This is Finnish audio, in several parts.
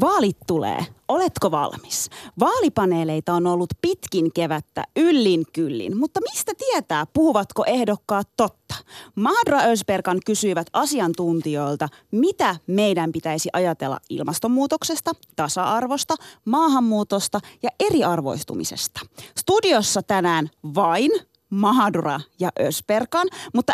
Vaalit tulee. Oletko valmis? Vaalipaneeleita on ollut pitkin kevättä yllin kyllin, mutta mistä tietää, puhuvatko ehdokkaat totta? Mahadra Ösperkan kysyivät asiantuntijoilta, mitä meidän pitäisi ajatella ilmastonmuutoksesta, tasa-arvosta, maahanmuutosta ja eriarvoistumisesta. Studiossa tänään vain Mahadura ja Ösperkan, mutta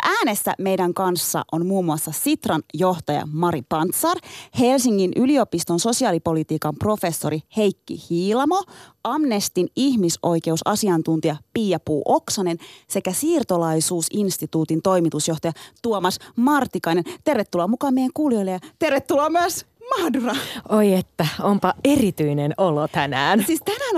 äänessä meidän kanssa on muun muassa Sitran johtaja Mari Pantsar, Helsingin yliopiston sosiaalipolitiikan professori Heikki Hiilamo, Amnestin ihmisoikeusasiantuntija Pia Puu Oksanen sekä siirtolaisuusinstituutin toimitusjohtaja Tuomas Martikainen. Tervetuloa mukaan meidän kuulijoille ja tervetuloa myös Mahadura. Oi että, onpa erityinen olo tänään. Siis tänään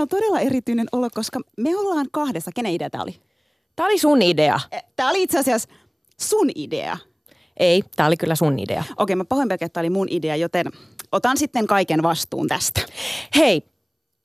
on todella erityinen olo, koska me ollaan kahdessa. Kenen idea tämä oli? Tämä oli sun idea. Tämä oli itse asiassa sun idea. Ei, tämä oli kyllä sun idea. Okei, mä pahoin pelkään, että tämä oli mun idea, joten otan sitten kaiken vastuun tästä. Hei,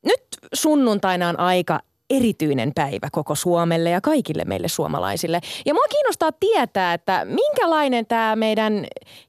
nyt sunnuntaina on aika erityinen päivä koko Suomelle ja kaikille meille suomalaisille. Ja mua kiinnostaa tietää, että minkälainen tämä meidän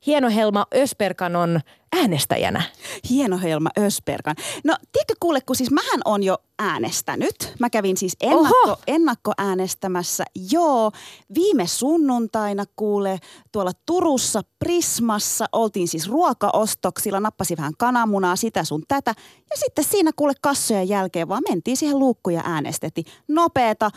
hieno Helma Ösperkan on äänestäjänä. Hieno Helma Ösperkan. No tiedätkö kuule, kun siis mähän on jo äänestänyt. Mä kävin siis ennakko, ennakkoäänestämässä. Joo, viime sunnuntaina kuule tuolla Turussa Prismassa oltiin siis ruokaostoksilla. Nappasi vähän kananmunaa, sitä sun tätä. Ja sitten siinä kuule kassojen jälkeen vaan mentiin siihen luukkuun ja äänestettiin. Nopeeta,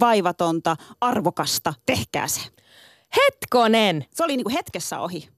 vaivatonta, arvokasta. Tehkää se. Hetkonen! Se oli niinku hetkessä ohi.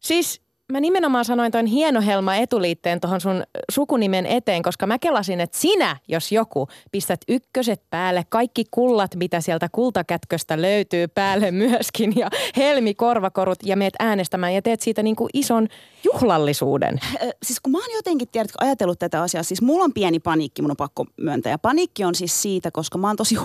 Siis mä nimenomaan sanoin tuon hienohelma etuliitteen tuohon sun sukunimen eteen, koska mä kelasin, että sinä, jos joku, pistät ykköset päälle, kaikki kullat, mitä sieltä kultakätköstä löytyy päälle myöskin ja helmikorvakorut ja meet äänestämään ja teet siitä niin kuin ison juhlallisuuden. Ö, siis kun mä oon jotenkin tiedätkö, ajatellut tätä asiaa, siis mulla on pieni paniikki, mun on pakko myöntää. Ja paniikki on siis siitä, koska mä oon tosi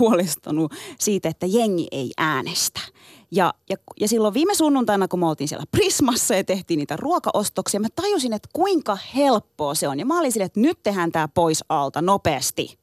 huolestunut siitä, että jengi ei äänestä. Ja, ja, ja silloin viime sunnuntaina, kun me oltiin siellä Prismassa ja tehtiin niitä ruokaostoksia, mä tajusin, että kuinka helppoa se on. Ja mä olin silleen, että nyt tehdään tämä pois alta nopeasti.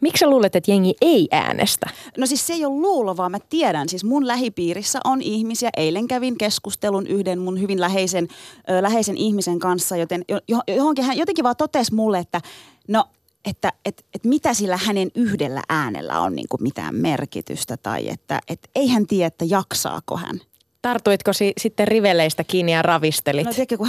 Miksi sä luulet, että jengi ei äänestä? No siis se ei ole luulo, vaan mä tiedän. Siis mun lähipiirissä on ihmisiä. Eilen kävin keskustelun yhden mun hyvin läheisen, ö, läheisen ihmisen kanssa, joten jo, johonkin hän jotenkin vaan totesi mulle, että no että et, et mitä sillä hänen yhdellä äänellä on niin kuin mitään merkitystä tai että et ei hän tiedä, että jaksaako hän. Tartuitko si- sitten riveleistä kiinni ja ravistelit? No tiedätkö, kun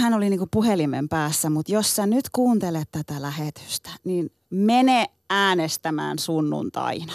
hän oli niin kuin puhelimen päässä, mutta jos sä nyt kuuntelet tätä lähetystä, niin mene äänestämään sunnuntaina.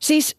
Siis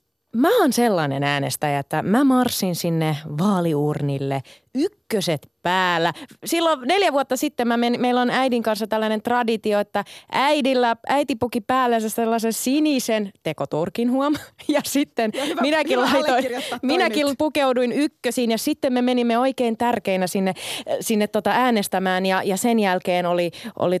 mä oon sellainen äänestäjä, että mä marssin sinne vaaliurnille ykköset päällä. Silloin neljä vuotta sitten mä men, meillä on äidin kanssa tällainen traditio, että äidillä, äiti puki päällensä sellaisen sinisen tekoturkin huom. Ja sitten Ja hyvä- minäkin hyvä laitoin, minäkin nyt. pukeuduin ykkösiin ja sitten me menimme oikein tärkeinä sinne, sinne tota äänestämään ja, ja sen jälkeen oli, oli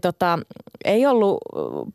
tota, ei ollut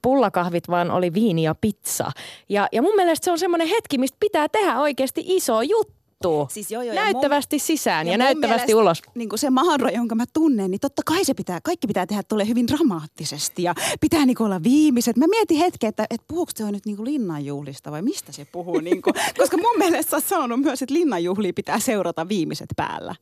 pullakahvit, vaan oli viini ja pizza. Ja, ja mun mielestä se on semmoinen hetki, mistä pitää tehdä oikeasti iso juttu. Siis joo, joo, ja näyttävästi sisään ja, mun näyttävästi mielestä ulos. Niin kuin se Mahadra, jonka mä tunnen, niin totta kai se pitää, kaikki pitää tehdä tulee hyvin dramaattisesti ja pitää niin kuin olla viimeiset. Mä mietin hetken, että, että puhuuko se nyt niin kuin linnanjuhlista vai mistä se puhuu. Niin kuin, koska mun mielestä sä oot sanonut myös, että linnanjuhlia pitää seurata viimeiset päällä.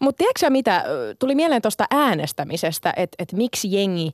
Mutta tiedätkö mitä, tuli mieleen tuosta äänestämisestä, että et miksi jengi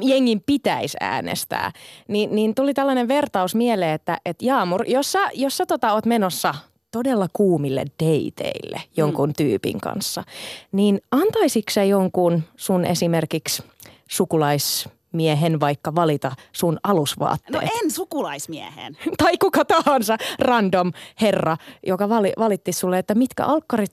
jengin pitäisi äänestää, niin, niin tuli tällainen vertaus mieleen, että et Jaamur, jos sä, jos sä tota, oot menossa todella kuumille deiteille jonkun mm. tyypin kanssa, niin antaisitko sä jonkun sun esimerkiksi sukulaismiehen vaikka valita sun alusvaatteet? No en sukulaismiehen. tai kuka tahansa random herra, joka vali, valitti sulle, että mitkä alkkarit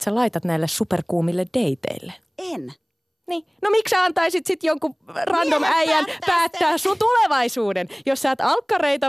sä laitat näille superkuumille deiteille. En. Niin. No miksi sä antaisit sitten jonkun random Miehet äijän päättää päättää sun tulevaisuuden? Jos sä et alkkareita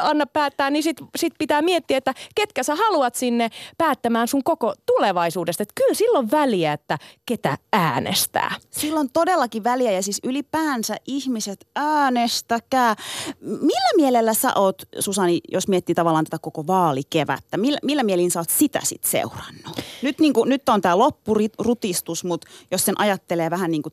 anna päättää, niin sit, sit pitää miettiä, että ketkä sä haluat sinne päättämään sun koko tulevaisuudesta. Et kyllä silloin väliä, että ketä äänestää. Silloin todellakin väliä ja siis ylipäänsä ihmiset äänestäkää. Millä mielellä sä oot, Susani, jos miettii tavallaan tätä koko vaalikevättä, millä, millä mielin sä oot sitä sit seurannut? Nyt, niin kuin, nyt on tämä loppurutistus, mutta jos sen ajattelee vähän niin kuin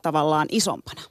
tavallaan isompana.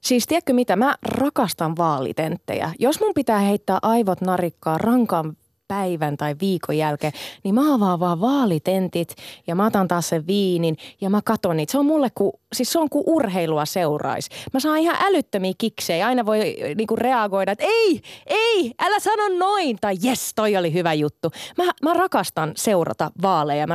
Siis tiedätkö mitä, mä rakastan vaalitenttejä. Jos mun pitää heittää aivot narikkaa rankan päivän tai viikon jälkeen, niin mä avaan vaan vaalitentit ja mä otan taas sen viinin ja mä katon niitä. Se on mulle ku, siis se on kuin urheilua seuraisi. Mä saan ihan älyttömiä kiksejä. Aina voi niinku reagoida, että ei, ei, älä sano noin. Tai jes, toi oli hyvä juttu. Mä, mä rakastan seurata vaaleja. Mä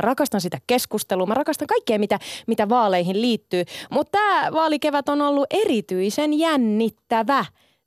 rakastan sitä keskustelua. Mä rakastan kaikkea, mitä, mitä vaaleihin liittyy. Mutta tämä vaalikevät on ollut erityisen jännittävä.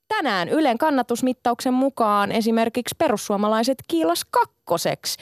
Tänään Ylen kannatusmittauksen mukaan esimerkiksi perussuomalaiset kiilas kakkoseksi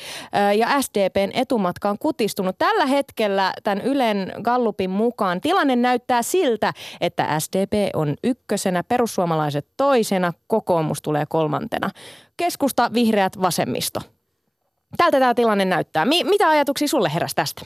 ja SDPn etumatka on kutistunut. Tällä hetkellä tämän Ylen Gallupin mukaan tilanne näyttää siltä, että SDP on ykkösenä, perussuomalaiset toisena, kokoomus tulee kolmantena. Keskusta, vihreät, vasemmisto. Tältä tämä tilanne näyttää. Mi- mitä ajatuksia sulle heräsi tästä?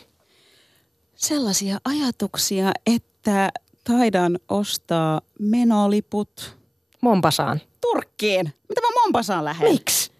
Sellaisia ajatuksia, että taidan ostaa menoliput Mompasaan. Turkkiin. Mitä mä Mompasaan lähden? Miksi?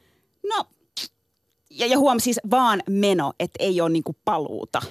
No, ja, ja huom siis vaan meno, että ei ole niinku paluuta.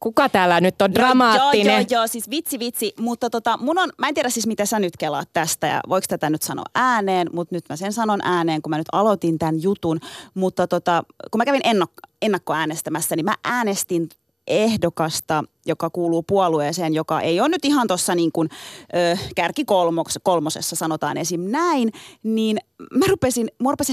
Kuka täällä nyt on dramaattinen? No, joo, joo, joo, siis vitsi, vitsi. Mutta tota, mun on, mä en tiedä siis mitä sä nyt kelaat tästä ja voiko tätä nyt sanoa ääneen, mutta nyt mä sen sanon ääneen, kun mä nyt aloitin tämän jutun. Mutta tota, kun mä kävin ennok- ennakkoäänestämässä, niin mä äänestin ehdokasta, joka kuuluu puolueeseen, joka ei ole nyt ihan tuossa niin kuin ö, kärki kolmoks, kolmosessa, sanotaan esim. näin, niin mä rupesin, mua rupesi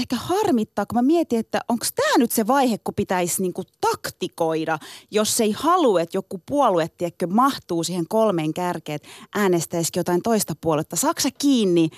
ehkä harmittaa, kun mä mietin, että onko tämä nyt se vaihe, kun pitäisi niin kuin taktikoida, jos ei halua, että joku puolue, tiedätkö, mahtuu siihen kolmeen kärkeen, äänestäisikin jotain toista puoletta. Saksa kiinni,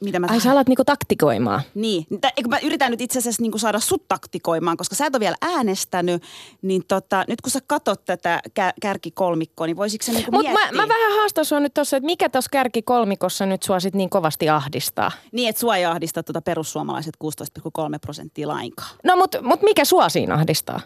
mitä mä Ai sä alat niinku taktikoimaan. niin, mä yritän nyt itse asiassa niin saada sut taktikoimaan, koska sä et ole vielä äänestänyt, niin tota, nyt kun sä katot tätä kä- kärkikolmikkoa, niin voisiko se niinku Mutta miettiä? mä, mä vähän haastan sua nyt tuossa, että mikä tuossa kärkikolmikossa nyt sua sit niin kovasti ahdistaa? Niin, että sua ei ahdista tuota perussuomalaiset 16,3 prosenttia lainkaan. No mutta mut mikä sua siinä ahdistaa?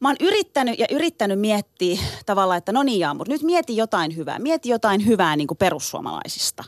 Mä oon yrittänyt ja yrittänyt miettiä tavallaan, että no niin Jaamur, nyt mieti jotain hyvää. Mieti jotain hyvää niin kuin perussuomalaisista.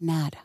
Näädä.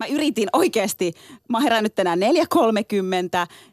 Mä yritin oikeasti, mä oon herännyt tänään 4.30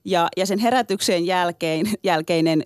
ja, ja sen herätyksen jälkeen, jälkeinen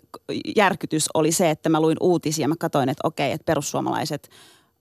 järkytys oli se, että mä luin uutisia. Mä katsoin, että okei, että perussuomalaiset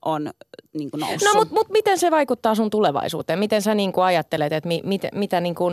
on niin kuin noussut. No mutta mut miten se vaikuttaa sun tulevaisuuteen? Miten sä niinku ajattelet, että mi, mit, mitä niinku,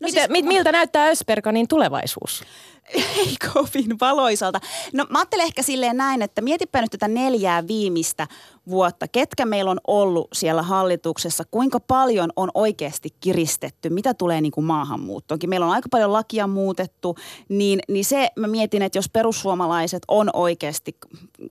no miten, siis- mit, miltä näyttää Ösperkanin tulevaisuus? ei kovin valoisalta. No mä ajattelen ehkä silleen näin, että mietipä nyt tätä neljää viimeistä vuotta. Ketkä meillä on ollut siellä hallituksessa, kuinka paljon on oikeasti kiristetty, mitä tulee niin kuin maahanmuuttoonkin. Meillä on aika paljon lakia muutettu, niin, niin se mä mietin, että jos perussuomalaiset on oikeasti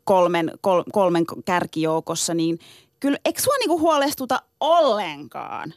kolmen, kol, kolmen kärkijoukossa, niin kyllä eikö sua niin kuin huolestuta ollenkaan?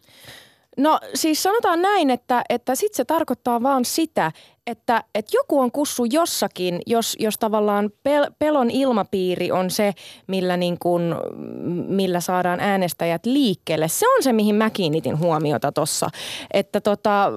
No siis sanotaan näin, että, että sit se tarkoittaa vaan sitä, että, että joku on kussu jossakin, jos, jos tavallaan pel, pelon ilmapiiri on se, millä, niin kun, millä saadaan äänestäjät liikkeelle. Se on se, mihin mä kiinnitin huomiota tuossa. Että tota,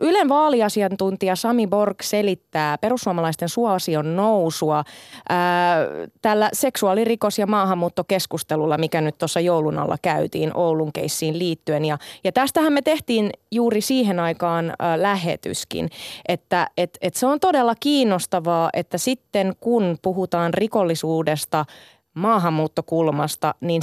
Ylen vaaliasiantuntija Sami Borg selittää perussuomalaisten suosion nousua ää, tällä seksuaalirikos- ja maahanmuuttokeskustelulla, mikä nyt tuossa joulun alla käytiin Oulun keissiin liittyen. Ja, ja tästähän me tehtiin juuri siihen aikaan ää, lähetyskin, että et, et se on todella kiinnostavaa, että sitten kun puhutaan rikollisuudesta – maahanmuuttokulmasta, niin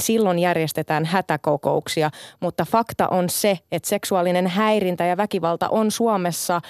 silloin järjestetään hätäkokouksia. Mutta fakta on se, että seksuaalinen häirintä ja väkivalta on Suomessa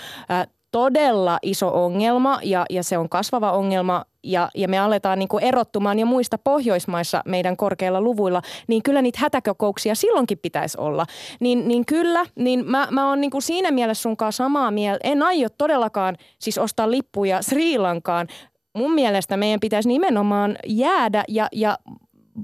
todella iso ongelma ja, ja se on kasvava ongelma ja, ja me aletaan niin kuin erottumaan jo muista Pohjoismaissa meidän korkeilla luvuilla, niin kyllä niitä hätäkokouksia silloinkin pitäisi olla. Niin, niin kyllä, niin mä, mä oon niin kuin siinä mielessä sunkaan samaa mieltä. En aio todellakaan siis ostaa lippuja Sri Lankaan. Mun mielestä meidän pitäisi nimenomaan jäädä ja, ja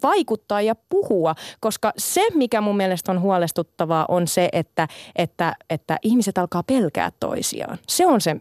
vaikuttaa ja puhua, koska se, mikä mun mielestä on huolestuttavaa, on se, että, että, että ihmiset alkaa pelkää toisiaan. Se on se,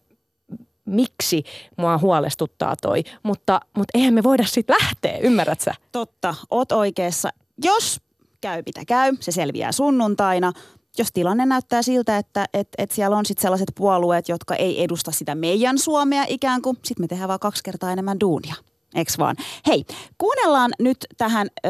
miksi mua huolestuttaa toi. Mutta, mutta eihän me voida sitten lähteä, ymmärrät sä? Totta, oot oikeassa. Jos käy mitä käy, se selviää sunnuntaina. Jos tilanne näyttää siltä, että et, et siellä on sitten sellaiset puolueet, jotka ei edusta sitä meidän Suomea ikään kuin, sitten me tehdään vaan kaksi kertaa enemmän duunia. Eks vaan? Hei, kuunnellaan nyt tähän ö,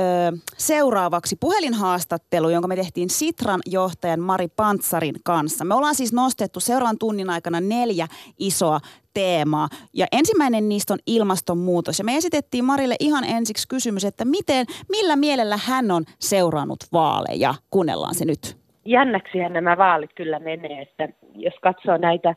seuraavaksi puhelinhaastattelu, jonka me tehtiin Sitran johtajan Mari Pantsarin kanssa. Me ollaan siis nostettu seuraavan tunnin aikana neljä isoa teemaa. Ja ensimmäinen niistä on ilmastonmuutos. Ja me esitettiin Marille ihan ensiksi kysymys, että miten, millä mielellä hän on seurannut vaaleja. Kuunnellaan se nyt. Jännäksihän nämä vaalit kyllä menee, että jos katsoo näitä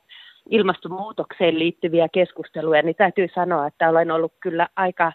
ilmastonmuutokseen liittyviä keskusteluja, niin täytyy sanoa, että olen ollut kyllä aika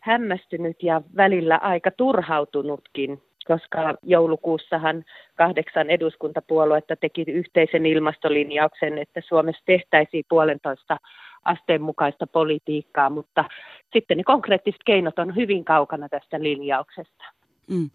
hämmästynyt ja välillä aika turhautunutkin, koska joulukuussahan kahdeksan eduskuntapuoluetta teki yhteisen ilmastolinjauksen, että Suomessa tehtäisiin puolentoista asteen mukaista politiikkaa, mutta sitten ne konkreettiset keinot on hyvin kaukana tästä linjauksesta. Mm.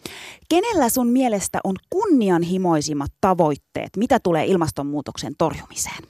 Kenellä sun mielestä on kunnianhimoisimmat tavoitteet, mitä tulee ilmastonmuutoksen torjumiseen?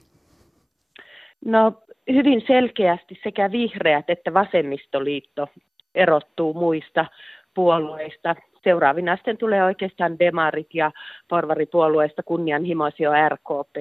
No hyvin selkeästi sekä vihreät että vasemmistoliitto erottuu muista puolueista. Seuraavina sitten tulee oikeastaan demarit ja porvaripuolueista kunnianhimoisia RKP.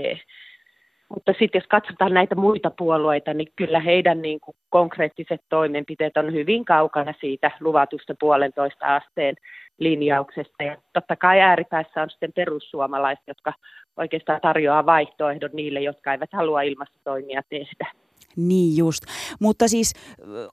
Mutta sitten jos katsotaan näitä muita puolueita, niin kyllä heidän niin kuin konkreettiset toimenpiteet on hyvin kaukana siitä luvatusta puolentoista asteen linjauksesta. Ja totta kai ääripäässä on sitten perussuomalaiset, jotka oikeastaan tarjoaa vaihtoehdon niille, jotka eivät halua ilmastotoimia tehdä. Niin just. Mutta siis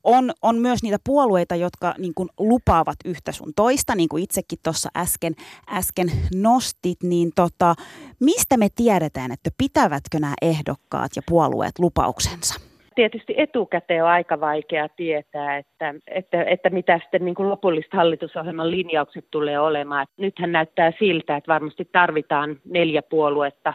on, on myös niitä puolueita, jotka niin kuin lupaavat yhtä sun toista, niin kuin itsekin tuossa äsken, äsken nostit. Niin tota, mistä me tiedetään, että pitävätkö nämä ehdokkaat ja puolueet lupauksensa? Tietysti etukäteen on aika vaikea tietää, että, että, että mitä sitten niin kuin lopullista hallitusohjelman linjaukset tulee olemaan. Nythän näyttää siltä, että varmasti tarvitaan neljä puoluetta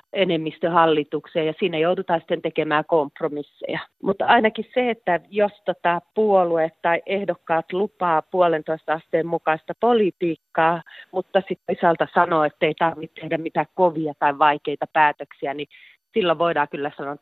enemmistöhallitukseen ja siinä joudutaan sitten tekemään kompromisseja. Mutta ainakin se, että jos tota puolue tai ehdokkaat lupaa puolentoista asteen mukaista politiikkaa, mutta sitten toisaalta sanoo, että ei tarvitse tehdä mitään kovia tai vaikeita päätöksiä, niin silloin voidaan kyllä sanoa,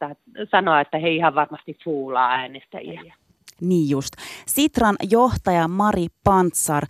sanoa, että he ihan varmasti fuulaa äänestäjiä. Niin just. Sitran johtaja Mari Pantsar,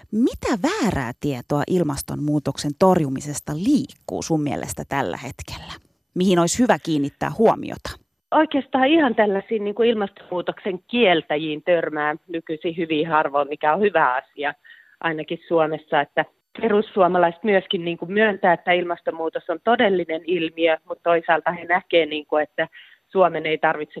mitä väärää tietoa ilmastonmuutoksen torjumisesta liikkuu sun mielestä tällä hetkellä? Mihin olisi hyvä kiinnittää huomiota? Oikeastaan ihan tällaisiin niin kuin ilmastonmuutoksen kieltäjiin törmää nykyisin hyvin harvoin, mikä on hyvä asia ainakin Suomessa, että perussuomalaiset myöskin niin kuin myöntää, että ilmastonmuutos on todellinen ilmiö, mutta toisaalta he näkevät, niin että Suomen ei tarvitse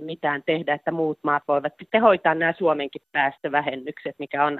mitään tehdä, että muut maat voivat sitten hoitaa nämä Suomenkin päästövähennykset, mikä on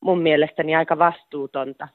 mun mielestäni aika vastuutonta.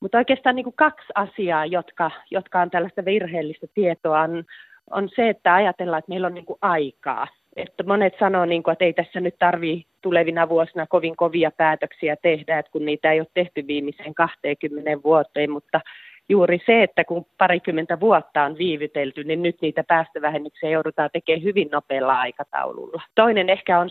Mutta oikeastaan niin kuin kaksi asiaa, jotka, jotka on tällaista virheellistä tietoa, on, on se, että ajatellaan, että meillä on niin kuin aikaa että monet sanoo, niin kuin, että ei tässä nyt tarvitse tulevina vuosina kovin kovia päätöksiä tehdä, että kun niitä ei ole tehty viimeiseen 20 vuoteen, mutta juuri se, että kun parikymmentä vuotta on viivytelty, niin nyt niitä päästövähennyksiä joudutaan tekemään hyvin nopealla aikataululla. Toinen ehkä on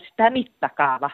sitä mittakaava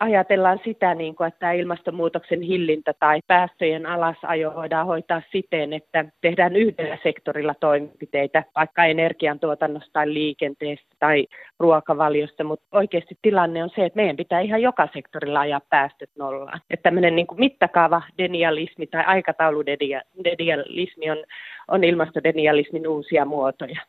ajatellaan sitä, niin kuin, että ilmastonmuutoksen hillintä tai päästöjen alasajo voidaan hoitaa siten, että tehdään yhdellä sektorilla toimenpiteitä, vaikka energiantuotannosta tai liikenteestä tai ruokavaliosta, mutta oikeasti tilanne on se, että meidän pitää ihan joka sektorilla ajaa päästöt nollaan. Että tämmöinen niin kuin mittakaava denialismi tai aikatauludenialismi on, on ilmastodenialismin uusia muotoja.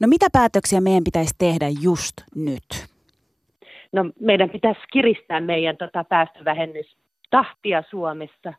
No mitä päätöksiä meidän pitäisi tehdä just nyt? No meidän pitäisi kiristää meidän tota päästövähennystahtia Suomessa.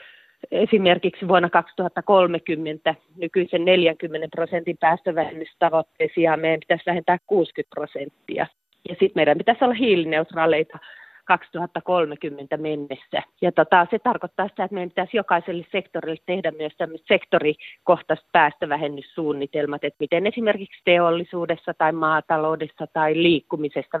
Esimerkiksi vuonna 2030 nykyisen 40 prosentin päästövälennystavoitteen sijaan meidän pitäisi vähentää 60 prosenttia. Ja sitten meidän pitäisi olla hiilineutraaleita 2030 mennessä. Ja tota, se tarkoittaa sitä, että meidän pitäisi jokaiselle sektorille tehdä myös sektorikohtaiset päästövähennyssuunnitelmat, että miten esimerkiksi teollisuudessa tai maataloudessa tai liikkumisesta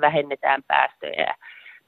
vähennetään päästöjä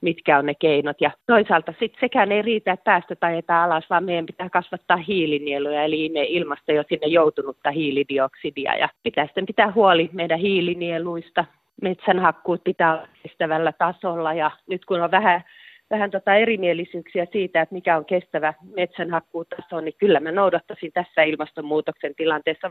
mitkä on ne keinot. Ja toisaalta sitten sekään ei riitä, että päästöt ajetaan alas, vaan meidän pitää kasvattaa hiilinieluja, eli me ilmasta jo sinne joutunutta hiilidioksidia. Ja pitää sitten pitää huoli meidän hiilinieluista, metsänhakkuut pitää olla kestävällä tasolla ja nyt kun on vähän, vähän tota erimielisyyksiä siitä, että mikä on kestävä metsänhakkuutaso, niin kyllä mä noudattaisin tässä ilmastonmuutoksen tilanteessa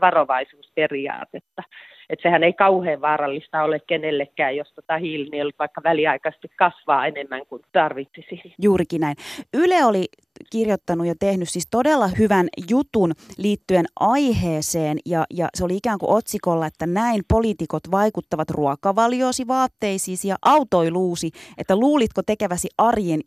varovaisuusperiaatetta. Että sehän ei kauhean vaarallista ole kenellekään, jos tota hiilinielut vaikka väliaikaisesti kasvaa enemmän kuin tarvitsisi. Juurikin näin. Yle oli kirjoittanut ja tehnyt siis todella hyvän jutun liittyen aiheeseen ja, ja se oli ikään kuin otsikolla, että näin poliitikot vaikuttavat ruokavaliosi, vaatteisiisi ja autoiluusi, että luulitko tekeväsi arjen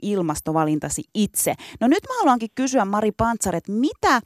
ilmastovalintasi itse. No nyt mä haluankin kysyä Mari Pantsar, että mitä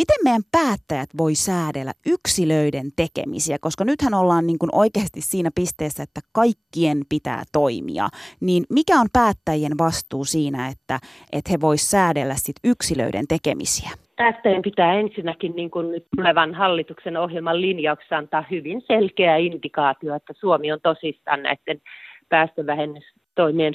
Miten meidän päättäjät voi säädellä yksilöiden tekemisiä, koska nythän ollaan niin kuin oikeasti siinä pisteessä, että kaikkien pitää toimia. Niin mikä on päättäjien vastuu siinä, että, että he voisivat säädellä sit yksilöiden tekemisiä? Päättäjien pitää ensinnäkin niin kuin nyt tulevan hallituksen ohjelman linjauksessa antaa hyvin selkeä indikaatio, että Suomi on tosissaan näiden päästövähennystoimien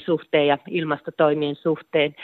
suhteen ja ilmastotoimien suhteen.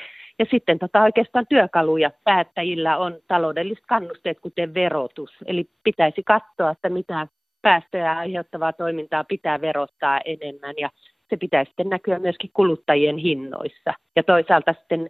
Ja sitten tota oikeastaan työkaluja päättäjillä on taloudelliset kannusteet, kuten verotus. Eli pitäisi katsoa, että mitä päästöjä aiheuttavaa toimintaa pitää verottaa enemmän ja se pitää sitten näkyä myöskin kuluttajien hinnoissa. Ja toisaalta sitten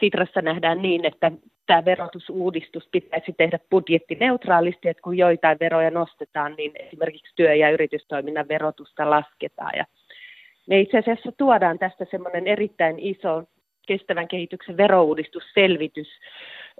Sitrassa nähdään niin, että tämä verotusuudistus pitäisi tehdä budjettineutraalisti, että kun joitain veroja nostetaan, niin esimerkiksi työ- ja yritystoiminnan verotusta lasketaan. Ja me itse asiassa tuodaan tästä semmoinen erittäin iso kestävän kehityksen verouudistusselvitys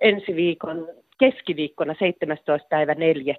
ensi viikon keskiviikkona 17. päivä 4.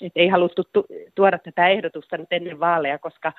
Et ei haluttu tuoda tätä ehdotusta nyt ennen vaaleja, koska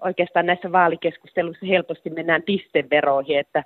oikeastaan näissä vaalikeskusteluissa helposti mennään pisteveroihin, että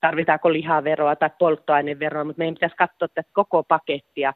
tarvitaanko lihaveroa tai polttoaineveroa, mutta meidän pitäisi katsoa tätä koko pakettia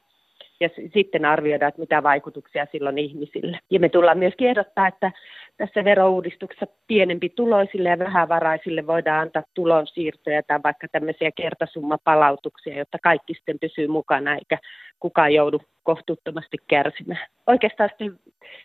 ja sitten arvioida, että mitä vaikutuksia silloin ihmisille. Ja me tullaan myöskin ehdottaa, että tässä verouudistuksessa pienempi tuloisille ja vähävaraisille voidaan antaa tulonsiirtoja tai vaikka tämmöisiä kertasummapalautuksia, jotta kaikki sitten pysyy mukana eikä kukaan joudu kohtuuttomasti kärsimään. Oikeastaan sitten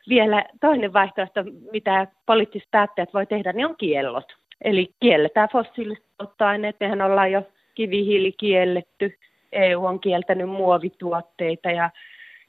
vielä toinen vaihtoehto, mitä poliittiset päättäjät voi tehdä, niin on kiellot. Eli kielletään fossiiliset polttoaineet, mehän ollaan jo kivihiili kielletty, EU on kieltänyt muovituotteita ja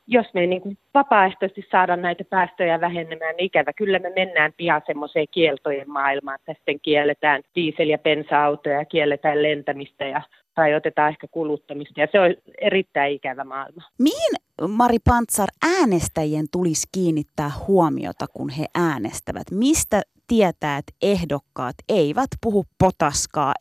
jos me ei niin kuin vapaaehtoisesti saada näitä päästöjä vähenemään, niin ikävä kyllä me mennään pian semmoiseen kieltojen maailmaan, että sitten kielletään diesel- ja bensa-autoja, kielletään lentämistä ja rajoitetaan ehkä kuluttamista ja se on erittäin ikävä maailma. Mihin, Mari Pantsar, äänestäjien tulisi kiinnittää huomiota, kun he äänestävät? Mistä tietää, että ehdokkaat eivät puhu potaskaa,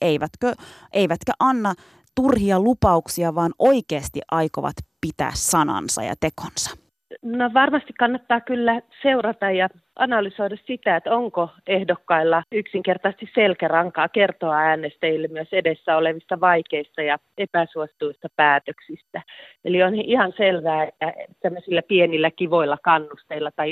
eivätkö, eivätkä anna turhia lupauksia, vaan oikeasti aikovat pitää sanansa ja tekonsa? No varmasti kannattaa kyllä seurata ja analysoida sitä, että onko ehdokkailla yksinkertaisesti selkärankaa kertoa äänestäjille myös edessä olevista vaikeista ja epäsuosituista päätöksistä. Eli on ihan selvää, että tämmöisillä pienillä kivoilla kannusteilla tai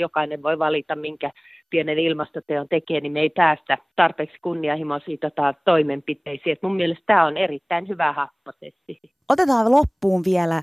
jokainen voi valita, minkä pienen ilmastoteon tekee, niin me ei päästä tarpeeksi kunnianhimoisiin tota, toimenpiteisiin. Et mun mielestä tämä on erittäin hyvä happosesti. Otetaan loppuun vielä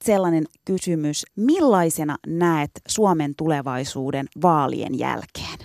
sellainen kysymys. Millaisena näet Suomen tulevaisuuden vaalien jälkeen?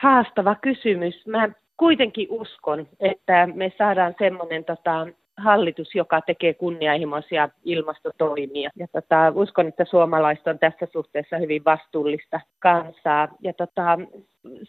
Haastava kysymys. Mä kuitenkin uskon, että me saadaan semmoinen tota, hallitus, joka tekee kunnianhimoisia ilmastotoimia. Ja tota, uskon, että suomalaiset on tässä suhteessa hyvin vastuullista kansaa. Ja tota,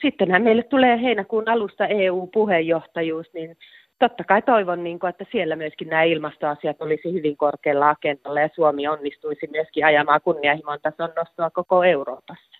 sittenhän meille tulee heinäkuun alusta EU-puheenjohtajuus, niin totta kai toivon, niin kuin, että siellä myöskin nämä ilmastoasiat olisi hyvin korkealla agendalla ja Suomi onnistuisi myöskin ajamaan kunnianhimon tason nostoa koko Euroopassa.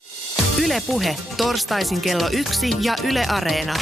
Ylepuhe torstaisin kello yksi ja Yle Areena.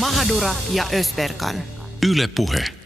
Mahadura ja Ösberkan. Ylepuhe.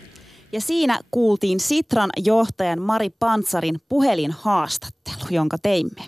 Ja siinä kuultiin Sitran johtajan Mari Pantsarin puhelinhaastattelu, jonka teimme.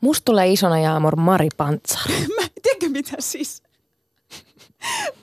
Musta tulee isona jaamor Mari Pantsar. Mä, tiedätkö mitä siis?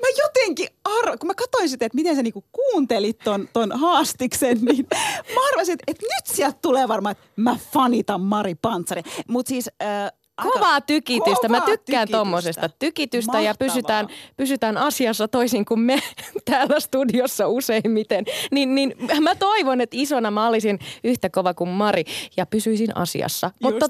Mä jotenkin, ar- kun mä katsoin sitä, että miten sä niinku kuuntelit ton, ton haastiksen, niin mä arvasin, että nyt sieltä tulee varmaan, että mä fanitan Mari Pantsari. Mutta siis äh, Kovaa tykitystä. Mä tykkään tuommoisesta tykitystä Mahtavaa. ja pysytään, pysytään asiassa toisin kuin me täällä studiossa useimmiten. Niin, niin mä toivon, että isona mä olisin yhtä kova kuin Mari ja pysyisin asiassa. Just, mutta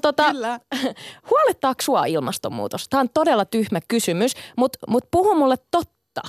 tota, kyllä. huolettaako sua ilmastonmuutos? Tämä on todella tyhmä kysymys, mutta mut puhu mulle totta.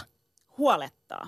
Huolettaa.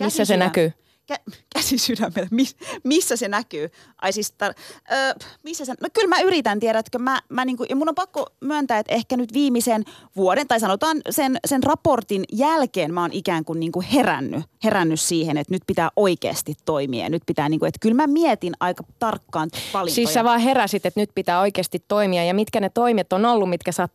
Missä se näkyy? Kä- käsi sydämellä, Mis, missä se näkyy? Ai siis, tar- ö, missä se, no kyllä mä yritän, tiedätkö, mä, mä niinku, ja mun on pakko myöntää, että ehkä nyt viimeisen vuoden, tai sanotaan sen, sen raportin jälkeen mä oon ikään kuin niinku herännyt, herännyt siihen, että nyt pitää oikeasti toimia, nyt pitää niinku, että kyllä mä mietin aika tarkkaan valintoja. Siis sä vaan heräsit, että nyt pitää oikeasti toimia ja mitkä ne toimet on ollut, mitkä sä oot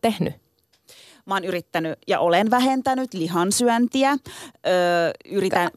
tehnyt? Mä oon yrittänyt ja olen vähentänyt lihansyöntiä. Öö, yritän...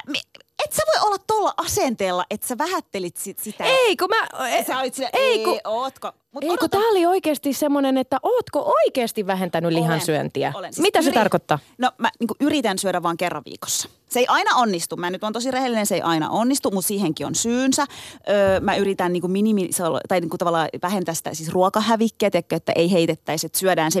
Mi, et sä voi olla tuolla asenteella, että sä vähättelit sit sitä. Ei, kun mä... e- Sä olit sillä, ei, ei, kun- ootko. Mut Ei, kun tää oli oikeasti semmoinen, että ootko oikeasti vähentänyt Olen, lihansyöntiä? olen. Siis Mitä se yri- tarkoittaa? No mä niin yritän syödä vaan kerran viikossa. Se ei aina onnistu. Mä nyt on tosi rehellinen, se ei aina onnistu, mutta siihenkin on syynsä. Öö, mä yritän niin minimi, tai niin tavallaan vähentää sitä siis ruokahävikkiä, tiedätkö, että ei heitettäisi, että syödään se,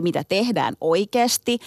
mitä tehdään oikeasti.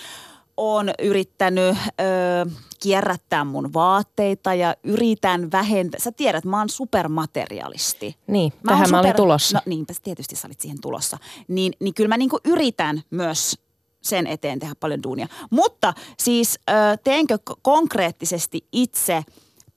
Olen yrittänyt öö, kierrättää mun vaatteita ja yritän vähentää. Sä tiedät, mä oon supermaterialisti. Niin, Mä oon tähän mä olin super- tulossa. No niinpä tietysti sä olit siihen tulossa. Niin, niin kyllä mä niinku yritän myös sen eteen tehdä paljon duunia. Mutta siis ö, teenkö konkreettisesti itse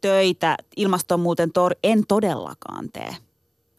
töitä ilmastonmuuton tor en todellakaan tee.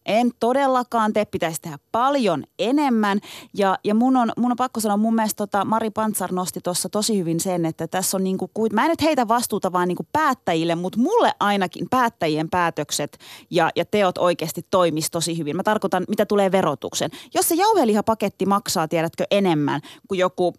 En todellakaan tee, pitäisi tehdä paljon enemmän. Ja, ja mun, on, mun on pakko sanoa, mun mielestä tota Mari Pantsar nosti tuossa tosi hyvin sen, että tässä on niinku, mä en nyt heitä vastuuta vaan niinku päättäjille, mutta mulle ainakin päättäjien päätökset ja, ja teot oikeasti toimis tosi hyvin. Mä tarkoitan, mitä tulee verotuksen. Jos se jauhelihapaketti maksaa, tiedätkö, enemmän kuin joku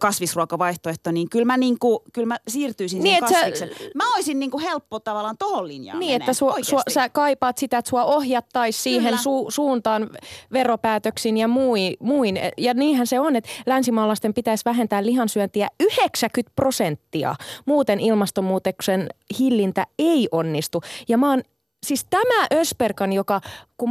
kasvisruokavaihtoehto, niin kyllä mä, niinku, kyllä mä siirtyisin Niin, et sä- kasviksen. Mä olisin niinku helppo tavallaan tohon linjaan Niin, menee, että sua, sua, sä kaipaat sitä, että sua ohjattaisiin siihen Kyllä. su, suuntaan veropäätöksin ja muin, muin. Ja niinhän se on, että länsimaalaisten pitäisi vähentää lihansyöntiä 90 prosenttia. Muuten ilmastonmuutoksen hillintä ei onnistu. Ja mä oon, siis tämä Ösperkan, joka, kun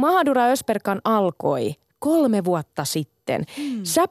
Mahadura Ösperkan alkoi kolme vuotta sitten, hmm. sä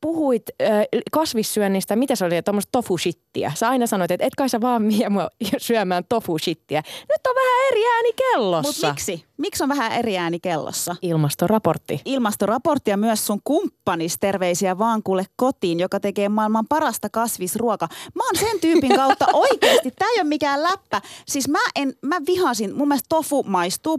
puhuit äh, kasvissyönnistä, mitä se oli, tuommoista tofu-shittiä. Sä aina sanoit, että et kai sä vaan vie mua syömään tofu-shittiä. Nyt on vähän eri ääni kellossa. Mutta miksi? Miksi on vähän eri ääni kellossa? Ilmastoraportti. Ilmastoraportti ja myös sun kumppanis terveisiä vaan kuule kotiin, joka tekee maailman parasta kasvisruoka. Mä oon sen tyypin kautta oikeasti, tää ei ole mikään läppä. Siis mä, en, mä vihasin, mun mielestä tofu maistuu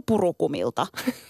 purukumilta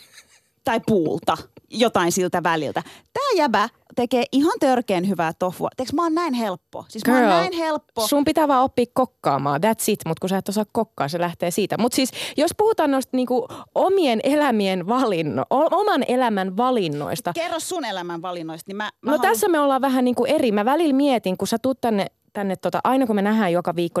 tai puulta, jotain siltä väliltä. Tää jäbä tekee ihan törkeän hyvää tofua. Teekö mä oon näin helppo? Siis mä oon Girl, näin helppo. Sun pitää vaan oppia kokkaamaan, that's it, mutta kun sä et osaa kokkaa, se lähtee siitä. Mutta siis, jos puhutaan noista niinku omien elämien valinno, oman elämän valinnoista, Kerro sun elämän valinnoista, niin mä, mä No haluan- tässä me ollaan vähän niin kuin eri. Mä välillä mietin, kun sä tuut tänne, tänne tota, aina kun me nähdään joka viikko,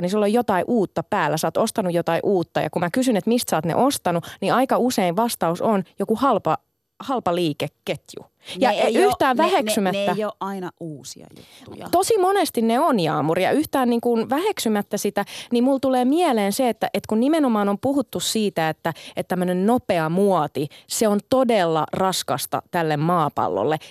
niin sulla on jotain uutta päällä. Sä oot ostanut jotain uutta ja kun mä kysyn, että mistä sä oot ne ostanut, niin aika usein vastaus on joku halpa, halpa liikeketju. Ja Ne ei yhtään ne- väheksymättä. Ne, ne ei ole aina uusia juttuja. Tosi monesti ne on Jaamur ja yhtään niin kuin väheksymättä sitä, niin mulla tulee mieleen se, että, että kun nimenomaan on puhuttu siitä, että, että tämmöinen nopea muoti, se on todella raskasta tälle maapallolle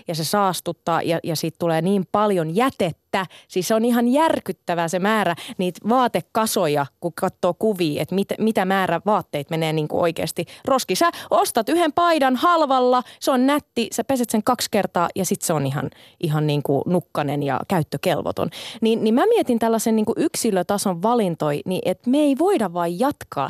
ja se saastuttaa ja, ja siitä tulee niin paljon jätettä. Siis se on ihan järkyttävää se määrä niitä vaatekasoja, kun katsoo kuvia, että mit, mitä määrä vaatteita menee niin kuin oikeasti roski. Sä ostat yhden paidan halvalla, se on nätti, sä peset sen kaksi kertaa ja sitten se on ihan, ihan niin kuin nukkanen ja käyttökelvoton. Niin, niin mä mietin tällaisen niin kuin yksilötason valintoi, niin että me ei voida vain jatkaa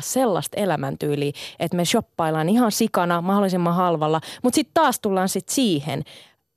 sellaista elämäntyyliä, että me shoppaillaan ihan sikana mahdollisimman halvalla, mutta sitten taas tullaan sitten siihen,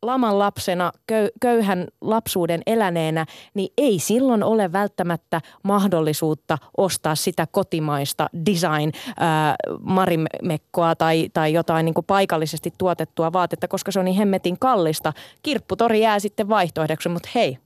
laman lapsena, köy, köyhän lapsuuden eläneenä, niin ei silloin ole välttämättä mahdollisuutta ostaa sitä kotimaista design ää, marimekkoa tai, tai jotain niin paikallisesti tuotettua vaatetta, koska se on niin hemmetin kallista. Kirpputori jää sitten vaihtoehdoksi, mutta hei,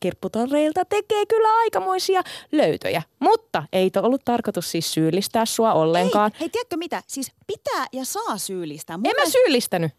kirpputoreilta tekee kyllä aikamoisia löytöjä. Mutta ei to- ollut tarkoitus siis syyllistää sua ollenkaan. Hei, hei, tiedätkö mitä? Siis pitää ja saa syyllistää. Mun en mä syyllistänyt.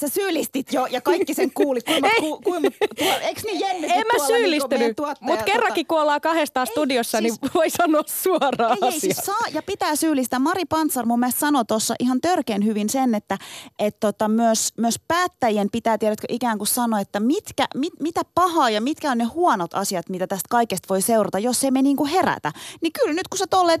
Sä syyllistit jo ja kaikki sen kuuli. Kuinka, ku, kuinka, tuo, eikö niin Jenni? En mä syyllistynyt, mutta kerrankin kun ollaan kahdestaan Ei, studiossa, siis- niin voi sanoa suoraan Ei, ei, siis saa ja pitää syyllistää. Mari Pantsar mun mielestä sanoi tuossa ihan törkeän hyvin sen, että et tota, myös, myös päättäjien pitää, tiedätkö, ikään kuin sanoa, että mitkä, mit, mitä pahaa ja mitkä on ne huonot asiat, mitä tästä kaikesta voi seurata, jos ei me niinku herätä. Niin kyllä nyt kun sä tolleen,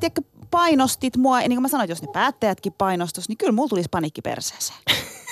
tiedätkö, painostit mua, ja niin kuin mä sanoin, jos ne päättäjätkin painostus, niin kyllä mulla tulisi panikki perseeseen.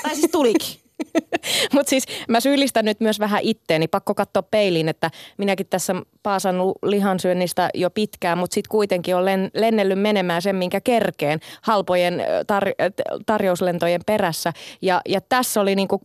tai siis tulikin. Mutta siis mä syyllistän nyt myös vähän itteeni. Pakko katsoa peiliin, että minäkin tässä paasannut lihansyönnistä jo pitkään, mutta sitten kuitenkin olen lennellyt menemään sen, minkä kerkeen halpojen tar- tarjouslentojen perässä. Ja, ja tässä oli niinku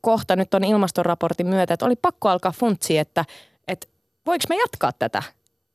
kohta nyt on ilmastoraportin myötä, että oli pakko alkaa funtsia, että, että voiko me jatkaa tätä?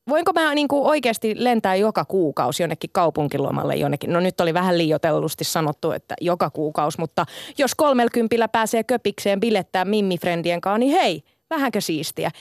Voinko mä niin kuin oikeasti lentää joka kuukausi jonnekin kaupunkilomalle jonnekin? No nyt oli vähän liioitellusti sanottu, että joka kuukausi, mutta jos kolmelkympillä pääsee köpikseen bilettää mimmifrendien kanssa, niin hei, vähänkö siistiä.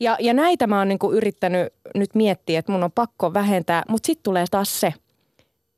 Ja, ja näitä mä oon niin kuin yrittänyt nyt miettiä, että mun on pakko vähentää, mutta sitten tulee taas se.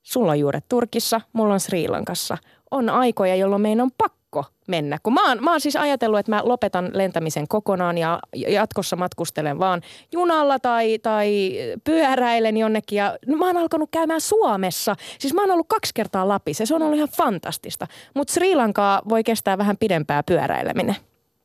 Sulla on juuret Turkissa, mulla on Sri Lankassa. On aikoja, jolloin meidän on pakko pakko mennä. Kun mä oon, mä oon siis ajatellut, että mä lopetan lentämisen kokonaan ja jatkossa matkustelen vaan junalla tai, tai pyöräilen jonnekin. Ja mä oon alkanut käymään Suomessa. Siis mä oon ollut kaksi kertaa Lapissa se on ollut ihan fantastista. Mutta Sri Lankaa voi kestää vähän pidempää pyöräileminen.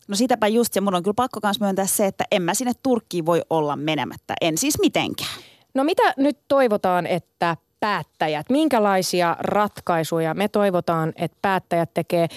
No sitäpä just ja mun on kyllä pakko myös myöntää se, että en mä sinne Turkkiin voi olla menemättä. En siis mitenkään. No mitä nyt toivotaan, että päättäjät, minkälaisia ratkaisuja me toivotaan, että päättäjät tekee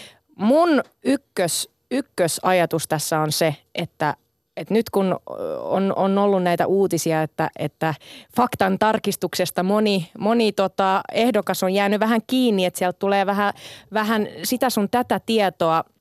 mun ykkös, ykkösajatus tässä on se, että et nyt kun on, on ollut näitä uutisia, että, että faktan tarkistuksesta moni, moni tota ehdokas on jäänyt vähän kiinni, että sieltä tulee vähän, vähän sitä sun tätä tietoa –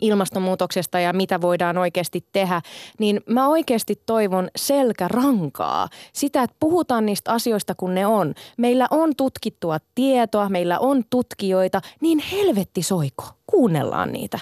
ilmastonmuutoksesta ja mitä voidaan oikeasti tehdä, niin mä oikeasti toivon selkärankaa. Sitä, että puhutaan niistä asioista kun ne on. Meillä on tutkittua tietoa, meillä on tutkijoita, niin helvetti soiko. Kuunnellaan niitä.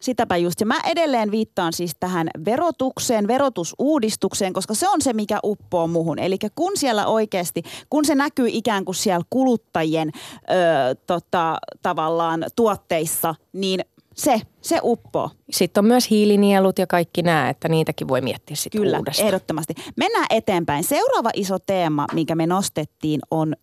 Sitäpä just. Ja mä edelleen viittaan siis tähän verotukseen, verotusuudistukseen, koska se on se, mikä uppoo muhun. Eli kun siellä oikeasti, kun se näkyy ikään kuin siellä kuluttajien ö, tota, tavallaan tuotteissa, niin se, se uppoo. Sitten on myös hiilinielut ja kaikki nämä, että niitäkin voi miettiä sitten Kyllä, uudestaan. ehdottomasti. Mennään eteenpäin. Seuraava iso teema, minkä me nostettiin, on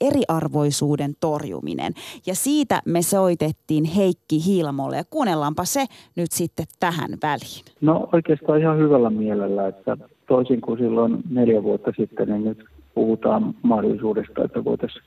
eriarvoisuuden torjuminen. Ja siitä me soitettiin Heikki Hiilmolle. Ja kuunnellaanpa se nyt sitten tähän väliin. No oikeastaan ihan hyvällä mielellä, että toisin kuin silloin neljä vuotta sitten, niin nyt puhutaan mahdollisuudesta, että voitaisiin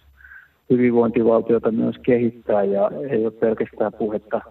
hyvinvointivaltiota myös kehittää ja ei ole pelkästään puhetta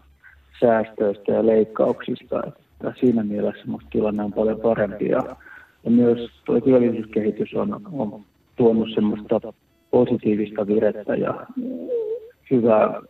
säästöistä ja leikkauksista. Että siinä mielessä minusta tilanne on paljon parempi ja, ja myös tuo työllisyyskehitys on, on tuonut semmoista positiivista virettä ja hyvää,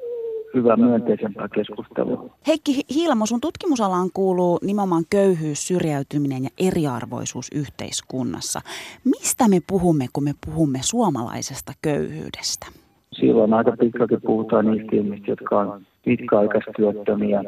hyvää myönteisempää keskustelua. Heikki Hiilamo, sun tutkimusalaan kuuluu nimenomaan köyhyys, syrjäytyminen ja eriarvoisuus yhteiskunnassa. Mistä me puhumme, kun me puhumme suomalaisesta köyhyydestä? Silloin aika pitkälti puhutaan niistä ihmistä, jotka on pitkäaikaistyöttömiä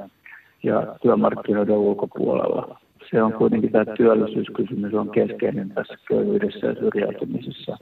ja työmarkkinoiden ulkopuolella. Se on kuitenkin tämä työllisyyskysymys on keskeinen tässä köyhyydessä ja syrjäytymisessä.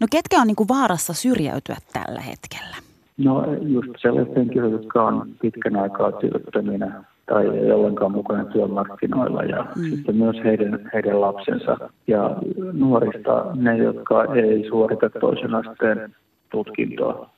No ketkä on niin kuin vaarassa syrjäytyä tällä hetkellä? No just sellaiset henkilöt, jotka on pitkän aikaa työttöminä tai ei ollenkaan mukana työmarkkinoilla ja mm. sitten myös heidän, heidän lapsensa ja nuorista ne, jotka ei suorita toisen asteen tutkintoa.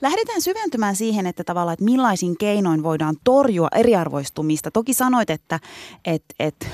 Lähdetään syventymään siihen, että tavallaan, että millaisin keinoin voidaan torjua eriarvoistumista. Toki sanoit, että, että, että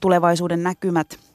tulevaisuuden näkymät –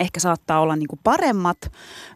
ehkä saattaa olla niin paremmat,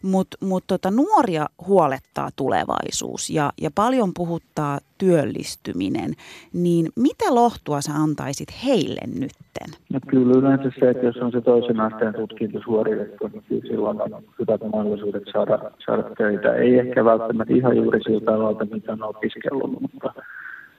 mutta mut tota, nuoria huolettaa tulevaisuus ja, ja paljon puhuttaa työllistyminen. Niin mitä lohtua sä antaisit heille nytten? No kyllä yleensä se, että jos on se toisen asteen tutkinto suoritettu, niin silloin on hyvät mahdollisuudet saada, saada töitä. Ei ehkä välttämättä ihan juuri siltä alalta, mitä on opiskellut, mutta,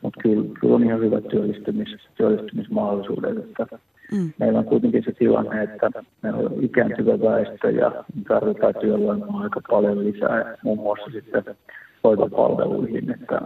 mutta kyllä, kyllä on ihan hyvät työllistymis, työllistymismahdollisuudet. Että Mm. Meillä on kuitenkin se tilanne, että meillä on ikääntyvä väestö ja tarvitaan työvoimaa aika paljon lisää, muun muassa sitten hoitopalveluihin, että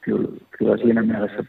kyllä, kyllä siinä mielessä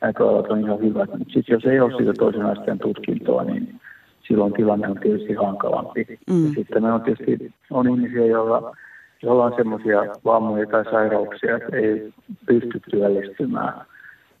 näköalat on ihan hyvät. Mutta sitten jos ei ole sitä toisen asteen tutkintoa, niin silloin tilanne on tietysti hankalampi. Mm. Ja sitten me on tietysti on ihmisiä, joilla, joilla on semmoisia vammoja tai sairauksia, että ei pysty työllistymään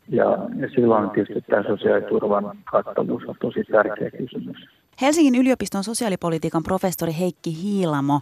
ja, ja silloin tietysti tämä sosiaaliturvan kattavuus on tosi tärkeä kysymys. Helsingin yliopiston sosiaalipolitiikan professori Heikki Hiilamo,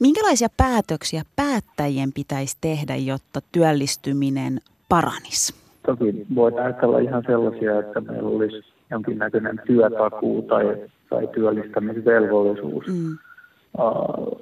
minkälaisia päätöksiä päättäjien pitäisi tehdä, jotta työllistyminen paranisi? Toki voidaan ajatella ihan sellaisia, että meillä olisi jonkinnäköinen työtakuu tai, tai työllistämisvelvollisuus mm. uh,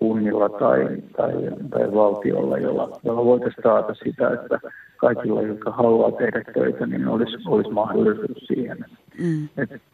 kunnilla tai, tai, tai valtiolla, jolla, jolla voitaisiin taata sitä, että kaikilla, jotka haluaa tehdä töitä, niin olisi, olisi mahdollisuus siihen. Mm.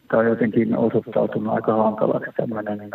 Tämä on jotenkin osoittautunut aika hankalaksi tämmöinen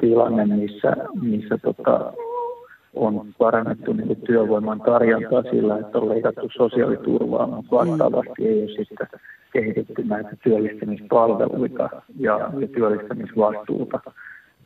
tilanne, missä, missä tota, on parannettu niin työvoiman tarjontaa sillä, että on leikattu sosiaaliturvaa, mutta vastaavasti ei ole sitten kehitetty näitä työllistämispalveluita ja, ja työllistämisvastuuta.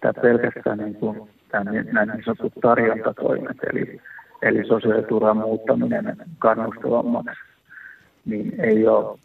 Tämä pelkästään niin kuin, tämä, nämä niin sanotut tarjontatoimet, eli, eli sosiaaliturvan muuttaminen kannustavammaksi, niin ei ole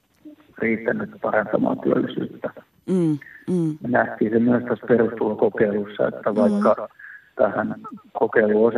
riittänyt parantamaan työllisyyttä. Mm, mm. Me nähtiin se myös tässä perustulokokeilussa, että vaikka mm. tähän kokeiluun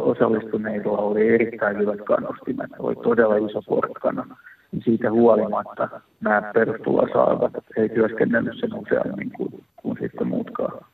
osallistuneilla oli erittäin hyvät kannustimet, oli todella iso porkkana, niin siitä huolimatta nämä perustuloa saavat ei työskennellyt sen useammin kuin, kuin sitten muutkaan.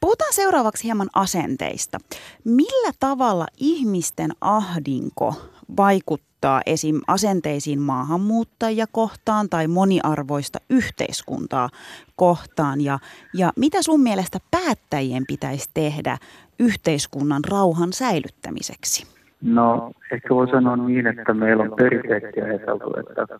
Puhutaan seuraavaksi hieman asenteista. Millä tavalla ihmisten ahdinko vaikuttaa esim. asenteisiin maahanmuuttajia kohtaan tai moniarvoista yhteiskuntaa kohtaan? Ja, ja mitä sun mielestä päättäjien pitäisi tehdä yhteiskunnan rauhan säilyttämiseksi? No ehkä voi sanoa niin, että meillä on perinteisesti ajateltu, että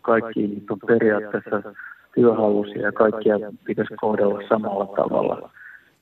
kaikki on periaatteessa työhalusia ja kaikkia pitäisi kohdella samalla tavalla.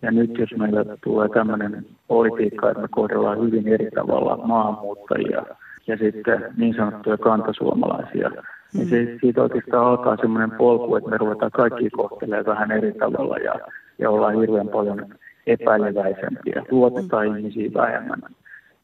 Ja nyt jos meillä tulee tämmöinen politiikka, että me kohdellaan hyvin eri tavalla maahanmuuttajia ja sitten niin sanottuja kantasuomalaisia, niin se, siitä oikeastaan alkaa semmoinen polku, että me ruvetaan kaikki kohtelemaan vähän eri tavalla ja, ja ollaan hirveän paljon epäileväisempiä, luotetaan ihmisiä vähemmän.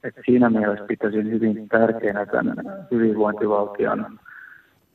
Et siinä mielessä pitäisin hyvin tärkeänä tämän hyvinvointivaltion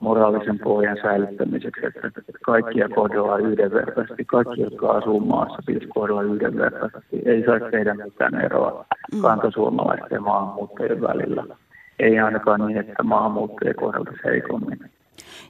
moraalisen pohjan säilyttämiseksi, että kaikkia kohdellaan yhdenvertaisesti. Kaikki, jotka asuu maassa, pitäisi kohdella yhdenvertaisesti. Ei saisi tehdä mitään eroa mm. kantasuomalaisten ja maahanmuuttajien välillä. Ei ainakaan niin, että maahanmuuttajia kohdeltaisiin heikommin.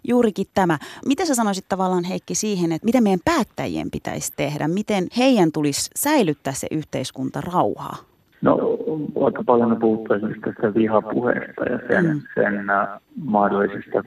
Juurikin tämä. Mitä sä sanoisit tavallaan Heikki siihen, että mitä meidän päättäjien pitäisi tehdä? Miten heidän tulisi säilyttää se yhteiskunta rauhaa? No aika paljon puhuttu esimerkiksi tästä vihapuheesta ja sen, mm. sen uh, mahdollisista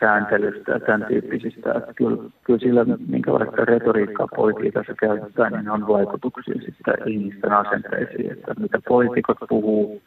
sääntelystä ja tämän tyyppisistä. Että kyllä, kyllä sillä, minkälaista retoriikkaa politiikassa käytetään, niin on vaikutuksia sitten ihmisten asenteisiin. Että mitä poliitikot puhuu,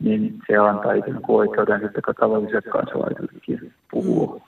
niin se antaa ikään kuin oikeuden sitten tavalliset kansalaisetkin puhuu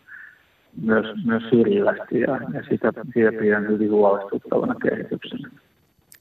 myös, myös syrjivästi ja, ja sitä, sitä pidän hyvin huolestuttavana kehityksenä.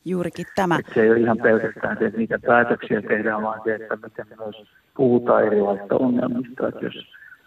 Juurikin tämä. Että se ei ole ihan pelkästään se, että mitä päätöksiä tehdään, vaan se, että miten myös puhutaan erilaisista ongelmista. Että jos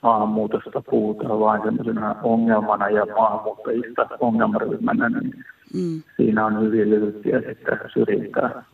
maahanmuutosta puhutaan vain sellaisena ongelmana ja maahanmuuttajista ongelmaryhmänä, niin mm. siinä on hyvin lyhyttiä sitten syrjintää.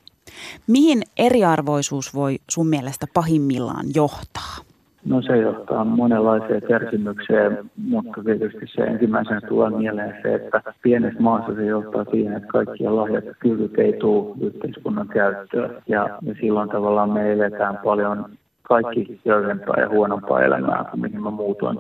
Mihin eriarvoisuus voi sun mielestä pahimmillaan johtaa? No se johtaa monenlaiseen kärsimykseen, mutta tietysti se ensimmäisenä tulee mieleen se, että pienessä maassa se johtaa siihen, että kaikkia lahjat ja kyvyt ei tule yhteiskunnan käyttöön. Ja, ja silloin tavallaan me eletään paljon kaikki köyhempää ja huonompaa elämää kuin mihin me muutoin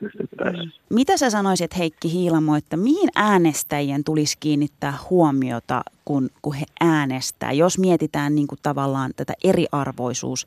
pystyttäisiin. Mitä sä sanoisit Heikki Hiilamo, että mihin äänestäjien tulisi kiinnittää huomiota, kun, kun he äänestää? Jos mietitään niin kuin tavallaan tätä eriarvoisuus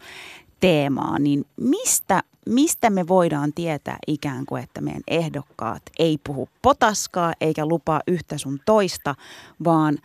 teemaa, niin mistä, mistä me voidaan tietää ikään kuin, että meidän ehdokkaat ei puhu potaskaa eikä lupaa yhtä sun toista, vaan,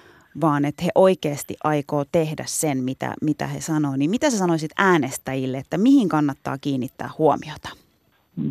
vaan että he oikeasti aikoo tehdä sen, mitä, mitä he sanoo. Niin mitä sä sanoisit äänestäjille, että mihin kannattaa kiinnittää huomiota?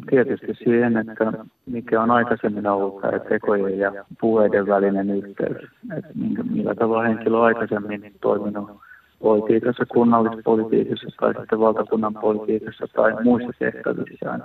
Tietysti siihen, että mikä on aikaisemmin ollut tämä tekojen ja puheiden välinen yhteys. Että millä tavalla henkilö on aikaisemmin toiminut politiikassa, kunnallispolitiikassa tai sitten valtakunnan politiikassa tai muissa tehtävissä.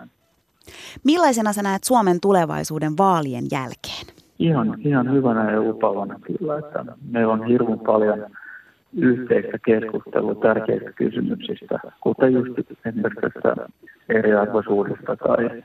Millaisena sä näet Suomen tulevaisuuden vaalien jälkeen? Ihan, ihan hyvänä ja lupaavana kyllä, että meillä on hirveän paljon yhteistä keskustelua tärkeistä kysymyksistä, kuten just esimerkiksi eriarvoisuudesta tai,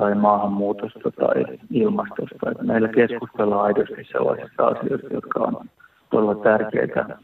tai maahanmuutosta tai ilmastosta. Että meillä keskustellaan aidosti sellaisista asioista, jotka on todella tärkeitä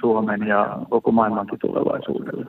Suomen ja koko maailmankin tulevaisuudelle.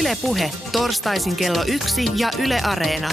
Yle Puhe, torstaisin kello yksi ja Yle Areena.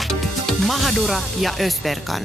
Mahadura ja Ösberkan.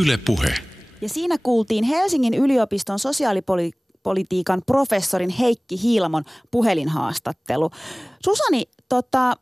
Yle Puhe. Ja siinä kuultiin Helsingin yliopiston sosiaalipolitiikan professorin Heikki Hiilamon puhelinhaastattelu. Susani, tota,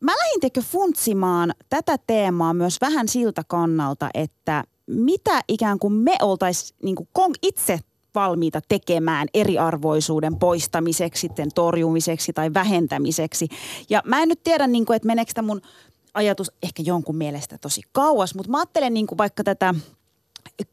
mä lähdin funtsimaan tätä teemaa myös vähän siltä kannalta, että mitä ikään kuin me oltaisiin niin itse valmiita tekemään eriarvoisuuden poistamiseksi, sitten torjumiseksi tai vähentämiseksi. Ja mä en nyt tiedä, niin kuin, että meneekö tämä mun ajatus ehkä jonkun mielestä tosi kauas, mutta mä ajattelen niin kuin vaikka tätä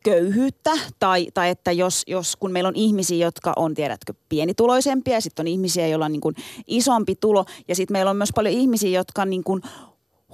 köyhyyttä tai, tai että jos, jos kun meillä on ihmisiä, jotka on tiedätkö pienituloisempia ja sitten on ihmisiä, joilla on niin kuin isompi tulo ja sitten meillä on myös paljon ihmisiä, jotka niin kuin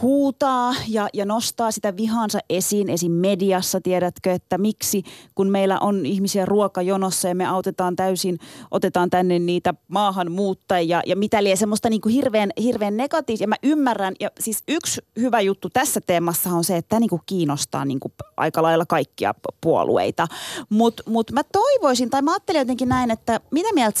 huutaa ja, ja nostaa sitä vihansa esiin, esim. mediassa, tiedätkö, että miksi, kun meillä on ihmisiä ruokajonossa ja me autetaan täysin, otetaan tänne niitä maahanmuuttajia ja mitä liian semmoista niin kuin hirveän, hirveän negatiivista. Ja mä ymmärrän, ja siis yksi hyvä juttu tässä teemassa on se, että tämä niin kuin kiinnostaa niin kuin aika lailla kaikkia puolueita. Mutta mut mä toivoisin, tai mä ajattelin jotenkin näin, että mitä mieltä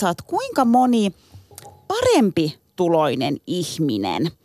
sä oot, kuinka moni parempi tuloinen ihminen –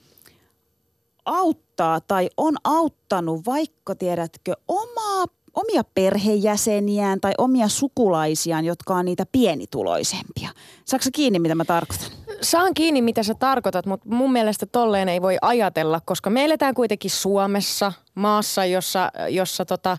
auttaa tai on auttanut vaikka tiedätkö omaa, omia perhejäseniään tai omia sukulaisiaan, jotka on niitä pienituloisempia. Saatko kiinni, mitä mä tarkoitan? Saan kiinni, mitä sä tarkoitat, mutta mun mielestä tolleen ei voi ajatella, koska me eletään kuitenkin Suomessa, maassa, jossa, jossa tota,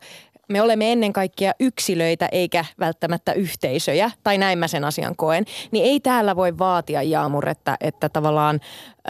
me olemme ennen kaikkea yksilöitä eikä välttämättä yhteisöjä, tai näin mä sen asian koen, niin ei täällä voi vaatia Jaamur, että, että tavallaan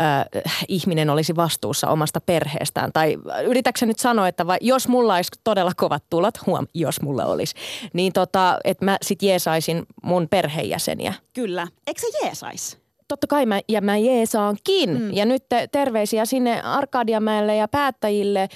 äh, ihminen olisi vastuussa omasta perheestään. Tai yritäksä nyt sanoa, että vai, jos mulla olisi todella kovat tulot, huom, jos mulla olisi, niin tota, että mä sit jeesaisin mun perheenjäseniä. Kyllä. Eikö se jeesais? totta kai mä, ja mä jeesaankin. Mm. Ja nyt terveisiä sinne Arkadiamäelle ja päättäjille äh,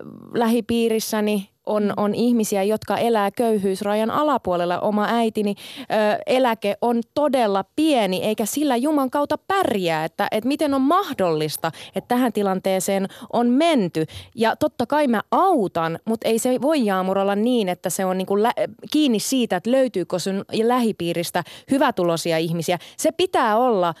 lähipiirissäni on, mm. on ihmisiä, jotka elää köyhyysrajan alapuolella. Oma äitini ö, eläke on todella pieni, eikä sillä Juman kautta pärjää, että, että miten on mahdollista, että tähän tilanteeseen on menty. Ja totta kai mä autan, mutta ei se voi Jaamur olla niin, että se on niin kuin lä- kiinni siitä, että löytyykö sun lähipiiristä hyvätuloisia ihmisiä. Se pitää olla –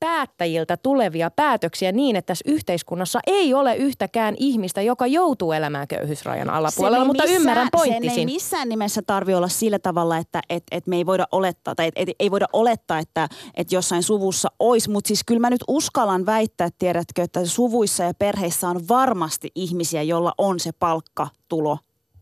päättäjiltä tulevia päätöksiä niin, että tässä yhteiskunnassa ei ole yhtäkään ihmistä, joka joutuu elämään köyhyysrajan alapuolella, mutta missään, ymmärrän pointtisin. Sen ei missään nimessä tarvi olla sillä tavalla, että et, et me ei voida olettaa, tai et, et, ei voida olettaa, että et jossain suvussa olisi, mutta siis kyllä mä nyt uskallan väittää, tiedätkö, että suvuissa ja perheissä on varmasti ihmisiä, joilla on se palkkatulo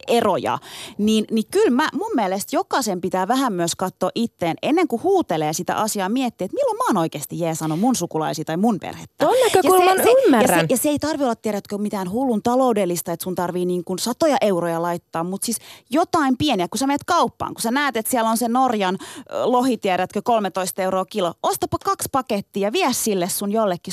eroja, niin, niin kyllä mä, mun mielestä jokaisen pitää vähän myös katsoa itteen, ennen kuin huutelee sitä asiaa, miettiä, että milloin mä oon oikeasti jeesannut mun sukulaisia tai mun perhettä. Ton näkökulman ja se, ymmärrän. Ja se, ja se ei tarvi olla, tiedätkö, mitään hullun taloudellista, että sun tarvii niin kuin satoja euroja laittaa, mutta siis jotain pieniä, kun sä menet kauppaan, kun sä näet, että siellä on se Norjan lohi, tiedätkö, 13 euroa kilo, ostapa kaksi pakettia ja vie sille sun jollekin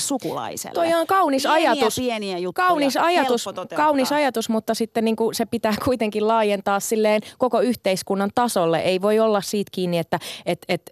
sukulaiselle. Toi on kaunis pieniä, ajatus. Pieniä juttuja, kaunis ajatus, kaunis ajatus, mutta sitten niin kuin se pitää kuitenkin kuitenkin laajentaa silleen koko yhteiskunnan tasolle. Ei voi olla siitä kiinni, että et, et,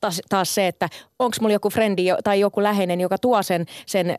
taas, taas se, että onko mulla joku frendi tai joku läheinen, joka tuo sen, sen ö,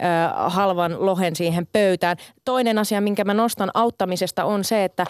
halvan lohen siihen pöytään. Toinen asia, minkä mä nostan auttamisesta on se, että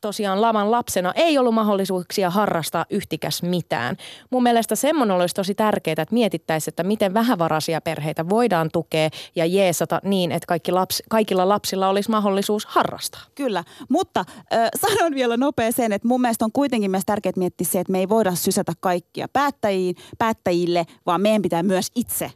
tosiaan laman lapsena ei ollut mahdollisuuksia harrastaa yhtikäs mitään. Mun mielestä semmoinen olisi tosi tärkeää, että mietittäisiin, että miten vähävaraisia perheitä voidaan tukea ja jeesata niin, että kaikki lapsi, kaikilla lapsilla olisi mahdollisuus harrastaa. Kyllä, mutta äh, sanon vielä nopea sen, että mun mielestä on kuitenkin myös tärkeää miettiä se, että me ei voida sysätä kaikkia päättäjiin, päättäjille, vaan meidän pitää myös itse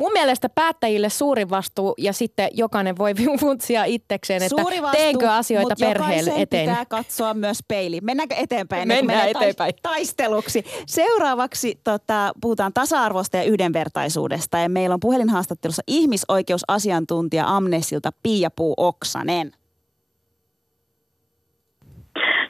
Mun mielestä päättäjille suurin vastuu ja sitten jokainen voi funtsia itsekseen, että Suuri vastuu, teenkö asioita perheelle eteen. pitää katsoa myös peiliin. Mennäänkö eteenpäin? Mennään eteenpäin. Taisteluksi. Seuraavaksi tota, puhutaan tasa-arvosta ja yhdenvertaisuudesta ja meillä on puhelinhaastattelussa ihmisoikeusasiantuntija Amnessilta Pia Puu Oksanen.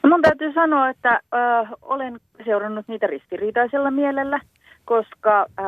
No mun täytyy sanoa, että ö, olen seurannut niitä ristiriitaisella mielellä – koska äh,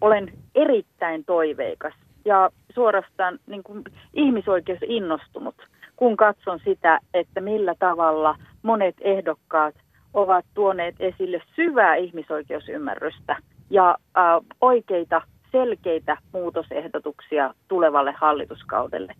olen erittäin toiveikas ja suorastaan niin kuin ihmisoikeus innostunut, kun katson sitä, että millä tavalla monet ehdokkaat ovat tuoneet esille syvää ihmisoikeusymmärrystä ja äh, oikeita, selkeitä muutosehdotuksia tulevalle hallituskaudelle.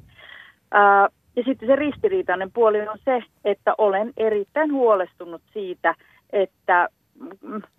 Äh, ja sitten se ristiriitainen puoli on se, että olen erittäin huolestunut siitä, että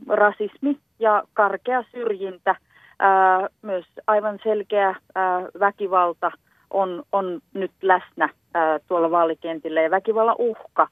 rasismi ja karkea syrjintä, ää, myös aivan selkeä ää, väkivalta on, on nyt läsnä ää, tuolla vaalikentillä ja väkivallan uhka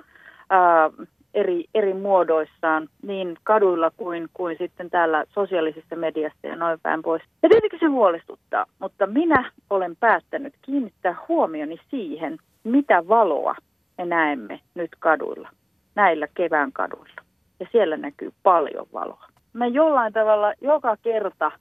ää, eri, eri muodoissaan niin kaduilla kuin, kuin sitten täällä sosiaalisessa mediassa ja noin päin pois. Ja tietenkin se huolestuttaa, mutta minä olen päättänyt kiinnittää huomioni siihen, mitä valoa me näemme nyt kaduilla, näillä kevään kaduilla. ja siellä näkyy paljon valoa. Mä jollain tavalla joka kerta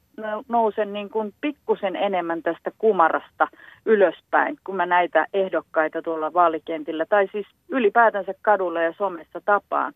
nousen niin kuin pikkusen enemmän tästä kumarasta ylöspäin, kun mä näitä ehdokkaita tuolla vaalikentillä tai siis ylipäätänsä kadulla ja somessa tapaan.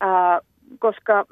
Ää, koska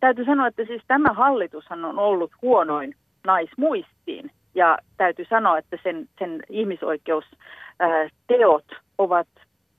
täytyy sanoa, että siis tämä hallitushan on ollut huonoin naismuistiin ja täytyy sanoa, että sen, sen ihmisoikeusteot ovat,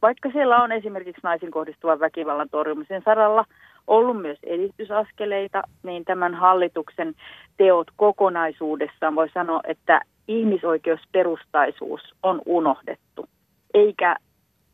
vaikka siellä on esimerkiksi naisin kohdistuvan väkivallan torjumisen saralla ollut myös edistysaskeleita, niin tämän hallituksen teot kokonaisuudessaan voi sanoa, että ihmisoikeusperustaisuus on unohdettu, eikä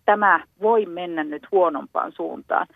tämä voi mennä nyt huonompaan suuntaan.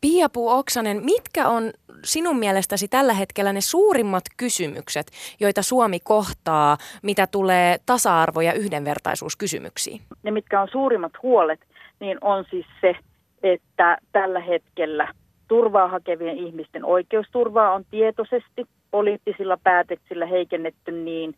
Pia-Puu Oksanen, mitkä on sinun mielestäsi tällä hetkellä ne suurimmat kysymykset, joita Suomi kohtaa, mitä tulee tasa-arvo- ja yhdenvertaisuuskysymyksiin? Ne, mitkä on suurimmat huolet, niin on siis se, että tällä hetkellä turvaa hakevien ihmisten oikeusturvaa on tietoisesti poliittisilla päätöksillä heikennetty niin,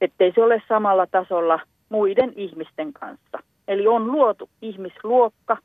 ettei se ole samalla tasolla muiden ihmisten kanssa. Eli on luotu ihmisluokka,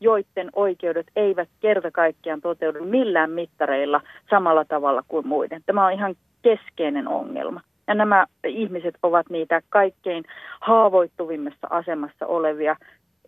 joiden oikeudet eivät kerta kaikkiaan toteudu millään mittareilla samalla tavalla kuin muiden. Tämä on ihan keskeinen ongelma. Ja nämä ihmiset ovat niitä kaikkein haavoittuvimmassa asemassa olevia,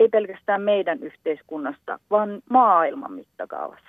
ei pelkästään meidän yhteiskunnasta, vaan maailman mittakaavassa.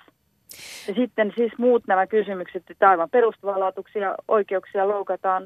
Ja sitten siis muut nämä kysymykset, että aivan perustavanlaatuisia oikeuksia loukataan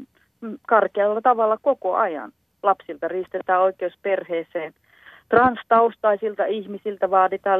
karkealla tavalla koko ajan. Lapsilta riistetään oikeus perheeseen – transtaustaisilta ihmisiltä vaaditaan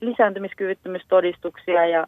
lisääntymiskyvyttömyystodistuksia ja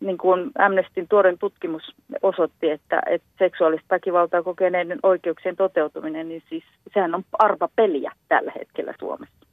niin kuin Amnestin tuoren tutkimus osoitti, että, että seksuaalista väkivaltaa kokeneiden oikeuksien toteutuminen, niin siis sehän on arpa peliä tällä hetkellä Suomessa.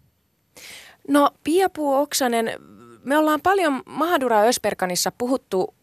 No Pia Puu Oksanen, me ollaan paljon Mahadura Ösperkanissa puhuttu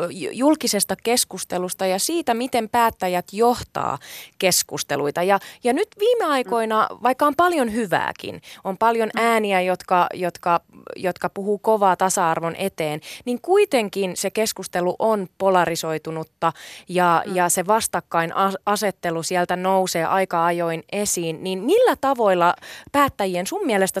julkisesta keskustelusta ja siitä, miten päättäjät johtaa keskusteluita. Ja, ja nyt viime aikoina, vaikka on paljon hyvääkin, on paljon ääniä, jotka, jotka, jotka puhuu kovaa tasa-arvon eteen, niin kuitenkin se keskustelu on polarisoitunutta ja, ja se vastakkainasettelu sieltä nousee aika ajoin esiin. Niin millä tavoilla päättäjien sun mielestä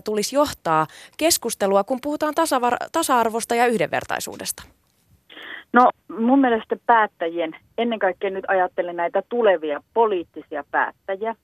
tulisi johtaa keskustelua, kun puhutaan tasa-arvosta ja yhdenvertaisuudesta? No mun mielestä päättäjien, ennen kaikkea nyt ajattelen näitä tulevia poliittisia päättäjiä,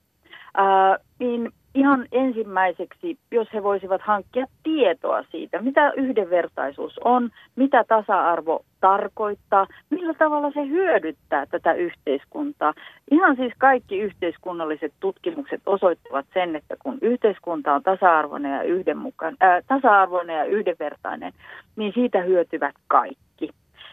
ää, niin ihan ensimmäiseksi, jos he voisivat hankkia tietoa siitä, mitä yhdenvertaisuus on, mitä tasa-arvo tarkoittaa, millä tavalla se hyödyttää tätä yhteiskuntaa. Ihan siis kaikki yhteiskunnalliset tutkimukset osoittavat sen, että kun yhteiskunta on tasa-arvoinen ja, yhdenmukaan, ää, tasa-arvoinen ja yhdenvertainen, niin siitä hyötyvät kaikki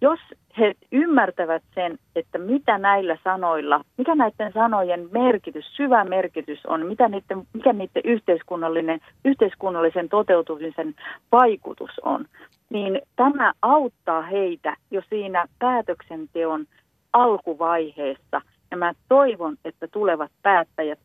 jos he ymmärtävät sen, että mitä näillä sanoilla, mikä näiden sanojen merkitys, syvä merkitys on, mitä niiden, mikä niiden yhteiskunnallinen, yhteiskunnallisen toteutumisen vaikutus on, niin tämä auttaa heitä jo siinä päätöksenteon alkuvaiheessa. Ja mä toivon, että tulevat päättäjät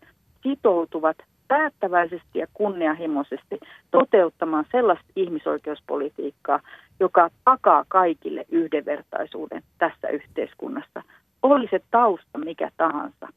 sitoutuvat päättäväisesti ja kunnianhimoisesti toteuttamaan sellaista ihmisoikeuspolitiikkaa, joka takaa kaikille yhdenvertaisuuden tässä yhteiskunnassa. Oli se tausta mikä tahansa.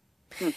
Hmm.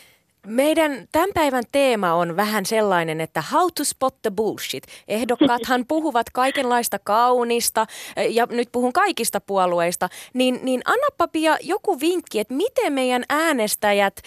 Meidän tämän päivän teema on vähän sellainen, että how to spot the bullshit. Ehdokkaathan puhuvat kaikenlaista kaunista, ja nyt puhun kaikista puolueista, niin, niin anna Pia joku vinkki, että miten meidän äänestäjät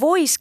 vois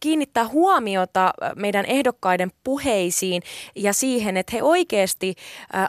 kiinnittää huomiota meidän ehdokkaiden puheisiin ja siihen, että he oikeasti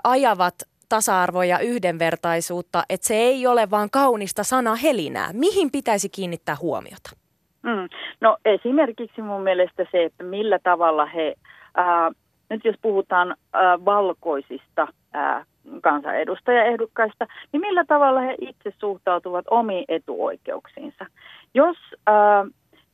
ajavat tasa-arvoa ja yhdenvertaisuutta, että se ei ole vaan kaunista sana helinää. Mihin pitäisi kiinnittää huomiota? Mm. No esimerkiksi mun mielestä se, että millä tavalla he, ää, nyt jos puhutaan ää, valkoisista ää, kansanedustajaehdokkaista, niin millä tavalla he itse suhtautuvat omiin etuoikeuksiinsa. Jos ää,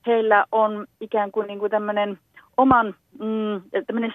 heillä on ikään kuin, niin kuin tämmöinen oman mm,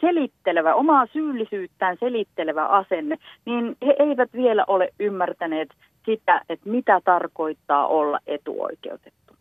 selittelevä, omaa syyllisyyttään selittelevä asenne, niin he eivät vielä ole ymmärtäneet sitä, että mitä tarkoittaa olla etuoikeutettu.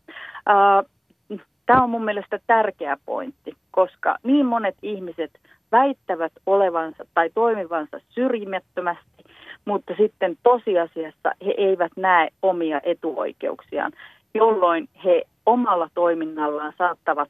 Tämä on mun mielestä tärkeä pointti, koska niin monet ihmiset väittävät olevansa tai toimivansa syrjimättömästi, mutta sitten tosiasiassa he eivät näe omia etuoikeuksiaan, jolloin he omalla toiminnallaan saattavat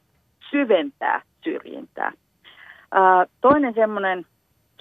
syventää syrjintää. Toinen semmoinen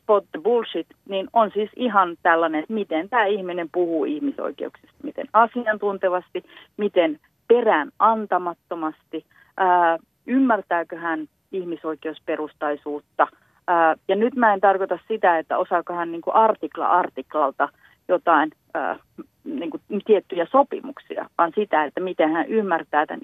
spot the bullshit, niin on siis ihan tällainen, että miten tämä ihminen puhuu ihmisoikeuksista, miten asiantuntevasti, miten perään antamattomasti, ää, ymmärtääkö hän ihmisoikeusperustaisuutta. Ää, ja nyt mä en tarkoita sitä, että osaako hän niin kuin artikla artiklalta jotain ää, niin kuin tiettyjä sopimuksia, vaan sitä, että miten hän ymmärtää tämän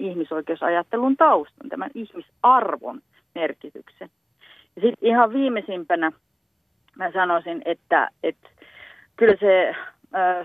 ihmisoikeusajattelun taustan, tämän ihmisarvon merkityksen. Ja sitten ihan viimeisimpänä mä sanoisin, että, että kyllä se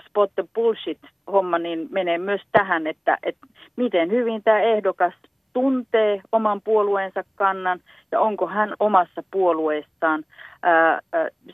spot the bullshit-homma niin menee myös tähän, että, että miten hyvin tämä ehdokas tuntee oman puolueensa kannan ja onko hän omassa puolueestaan ää,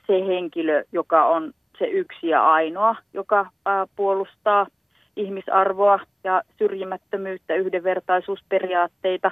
se henkilö, joka on se yksi ja ainoa, joka ää, puolustaa ihmisarvoa ja syrjimättömyyttä, yhdenvertaisuusperiaatteita,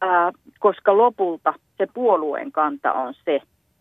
ää, koska lopulta se puolueen kanta on se,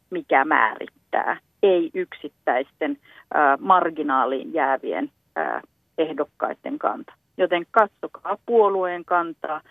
mikä määrittää, ei yksittäisten ää, marginaaliin jäävien ää, ehdokkaiden kanta. Joten katsokaa puolueen kantaa,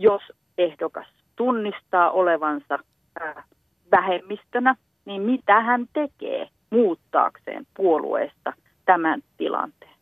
jos ehdokas tunnistaa olevansa ää, vähemmistönä, niin mitä hän tekee muuttaakseen puolueesta tämän tilanteen.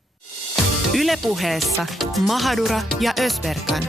Ylepuheessa Mahadura ja Ösberkan.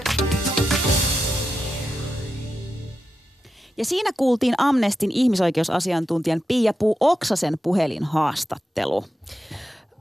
Ja siinä kuultiin Amnestin ihmisoikeusasiantuntijan Pia Puu Oksasen puhelinhaastattelu.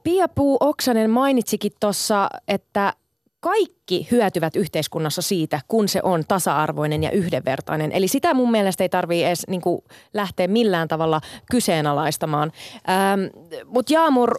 Pia Puu Oksanen mainitsikin tuossa, että kaikki hyötyvät yhteiskunnassa siitä, kun se on tasa-arvoinen ja yhdenvertainen. Eli sitä mun mielestä ei tarvitse edes niin kuin, lähteä millään tavalla kyseenalaistamaan. Ähm, Mutta Jaamur,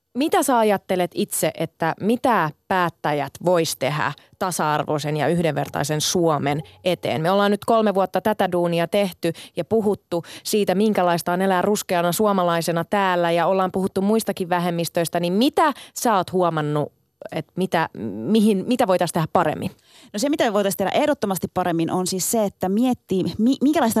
mitä sä ajattelet itse, että mitä päättäjät vois tehdä tasa-arvoisen ja yhdenvertaisen Suomen eteen? Me ollaan nyt kolme vuotta tätä duunia tehty ja puhuttu siitä, minkälaista on elää ruskeana suomalaisena täällä ja ollaan puhuttu muistakin vähemmistöistä, niin mitä sä oot huomannut että mitä, mihin, mitä voitaisiin tehdä paremmin? No se, mitä voitaisiin tehdä ehdottomasti paremmin, on siis se, että miettii, minkälaista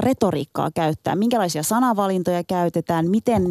retoriikkaa käyttää, minkälaisia sanavalintoja käytetään, miten,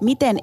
miten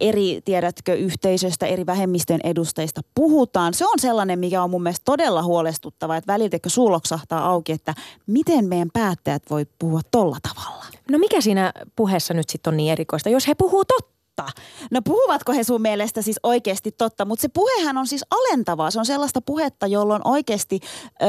eri, tiedätkö, yhteisöstä, eri vähemmistöjen edustajista puhutaan. Se on sellainen, mikä on mun mielestä todella huolestuttava, että väliltäkö suuloksahtaa auki, että miten meidän päättäjät voi puhua tolla tavalla. No mikä siinä puheessa nyt sitten on niin erikoista, jos he puhuu totta? Totta. No puhuvatko he sun mielestä siis oikeasti totta, mutta se puhehan on siis alentavaa. Se on sellaista puhetta, jolloin oikeasti öö,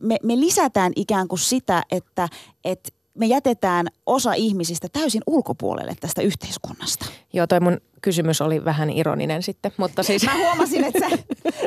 me, me lisätään ikään kuin sitä, että et me jätetään osa ihmisistä täysin ulkopuolelle tästä yhteiskunnasta. Joo, toi mun kysymys oli vähän ironinen sitten, mutta siis... Mä huomasin, että sä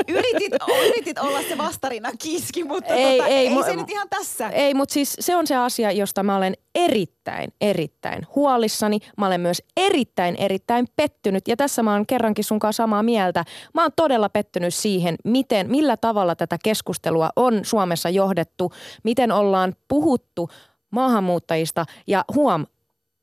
yritit, yritit olla se vastarina kiski, mutta ei, tota, ei, ei mu- se nyt ihan tässä. Ei, mutta siis se on se asia, josta mä olen erittäin, erittäin huolissani. Mä olen myös erittäin, erittäin pettynyt ja tässä mä oon kerrankin sun kanssa samaa mieltä. Mä oon todella pettynyt siihen, miten, millä tavalla tätä keskustelua on Suomessa johdettu, miten ollaan puhuttu maahanmuuttajista ja huom,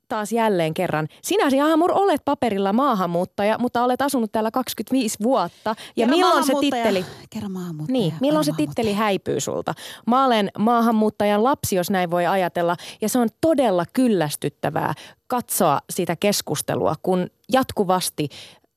taas jälleen kerran. Sinä, Jaamur, olet paperilla maahanmuuttaja, mutta olet asunut täällä 25 vuotta. Ja Kerro milloin se titteli... Kerro maahanmuuttaja. Niin, milloin se titteli häipyy sulta? Mä olen maahanmuuttajan lapsi, jos näin voi ajatella. Ja se on todella kyllästyttävää katsoa sitä keskustelua, kun jatkuvasti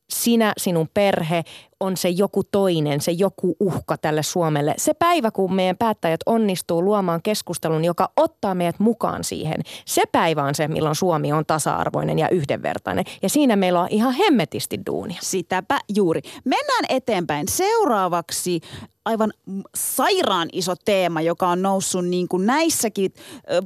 sinä, sinun perhe on se joku toinen, se joku uhka tälle Suomelle. Se päivä, kun meidän päättäjät onnistuu luomaan keskustelun, joka ottaa meidät mukaan siihen, se päivä on se, milloin Suomi on tasa-arvoinen ja yhdenvertainen. Ja siinä meillä on ihan hemmetisti duunia. Sitäpä juuri. Mennään eteenpäin. Seuraavaksi aivan sairaan iso teema, joka on noussut niin kuin näissäkin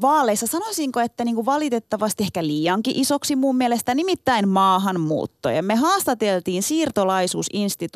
vaaleissa. Sanoisinko, että niin kuin valitettavasti ehkä liiankin isoksi mun mielestä, nimittäin maahanmuutto. Ja me haastateltiin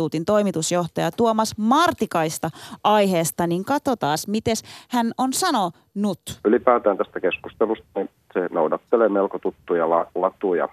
siirtolaisuusinstituutin toimitusjohtaja Tuomas Martikaista aiheesta, niin katsotaan, miten hän on sanonut. Ylipäätään tästä keskustelusta niin se noudattelee melko tuttuja latuja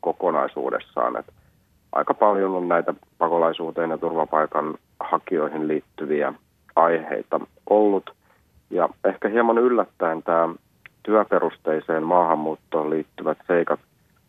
kokonaisuudessaan. Että aika paljon on näitä pakolaisuuteen ja turvapaikan hakijoihin liittyviä aiheita ollut. Ja ehkä hieman yllättäen tämä työperusteiseen maahanmuuttoon liittyvät seikat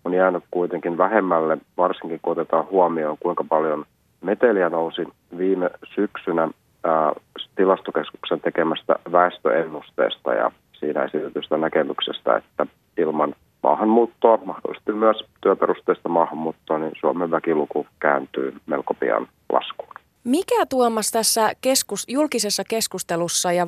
on jäänyt kuitenkin vähemmälle, varsinkin kun otetaan huomioon, kuinka paljon meteliä nousi viime syksynä ää, tilastokeskuksen tekemästä väestöennusteesta ja siinä esitetystä näkemyksestä, että ilman maahanmuuttoa, mahdollisesti myös työperusteista maahanmuuttoa, niin Suomen väkiluku kääntyy melko pian laskuun. Mikä Tuomas tässä keskus, julkisessa keskustelussa ja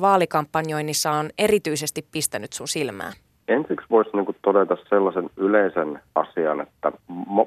vaalikampanjoinnissa on erityisesti pistänyt sun silmään? Ensiksi voisi niin todeta sellaisen yleisen asian, että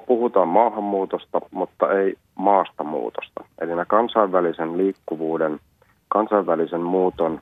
puhutaan maahanmuutosta, mutta ei maastamuutosta. Eli nämä kansainvälisen liikkuvuuden, kansainvälisen muuton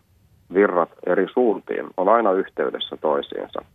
virrat eri suuntiin on aina yhteydessä toisiinsa.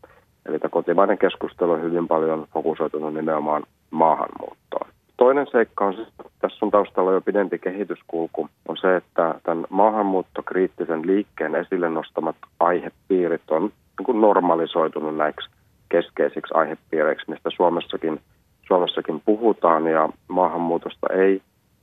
Eli tämä kotimainen keskustelu on hyvin paljon fokusoitunut nimenomaan maahanmuuttoon. Toinen seikka on, tässä on taustalla jo pidempi kehityskulku, on se, että tämän maahanmuuttokriittisen liikkeen esille nostamat aihepiirit on niin kuin normalisoitunut näiksi keskeisiksi aihepiireiksi, mistä Suomessakin, Suomessakin puhutaan ja maahanmuutosta ei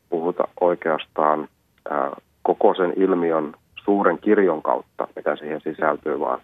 puhuta oikeastaan ää, koko sen ilmiön suuren kirjon kautta, mitä siihen sisältyy, vaan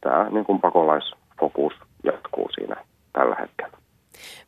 tämä niin kuin pakolaisfokus jatkuu siinä tällä hetkellä.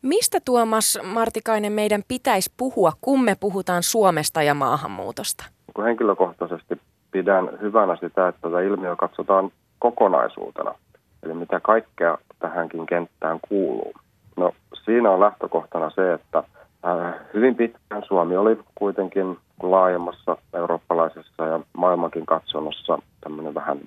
Mistä Tuomas Martikainen meidän pitäisi puhua, kun me puhutaan Suomesta ja maahanmuutosta? Henkilökohtaisesti pidän hyvänä sitä, että tätä ilmiöä katsotaan kokonaisuutena. Eli mitä kaikkea tähänkin kenttään kuuluu. No siinä on lähtökohtana se, että äh, hyvin pitkään Suomi oli kuitenkin laajemmassa eurooppalaisessa ja maailmankin katsonnossa tämmöinen vähän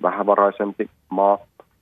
vähävaraisempi maa.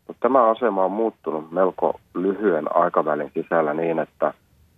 Mutta tämä asema on muuttunut melko lyhyen aikavälin sisällä niin, että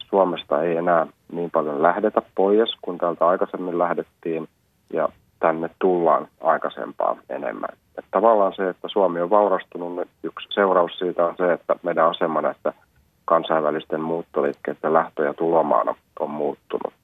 Suomesta ei enää niin paljon lähdetä pois kuin täältä aikaisemmin lähdettiin ja tänne tullaan aikaisempaa enemmän. Että tavallaan se, että Suomi on vaurastunut, niin yksi seuraus siitä on se, että meidän asema näistä kansainvälisten muuttoliikkeiden lähtö- ja tulomaana on muuttunut.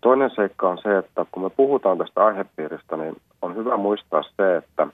Toinen seikka on se, että kun me puhutaan tästä aihepiiristä, niin on hyvä muistaa se, että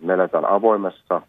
me eletään avoimessa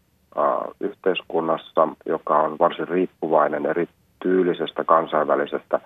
yhteiskunnassa, joka on varsin riippuvainen eri tyylisestä kansainvälisestä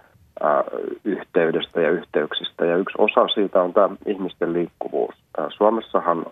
yhteydestä ja yhteyksistä. Ja yksi osa siitä on tämä ihmisten liikkuvuus. Suomessahan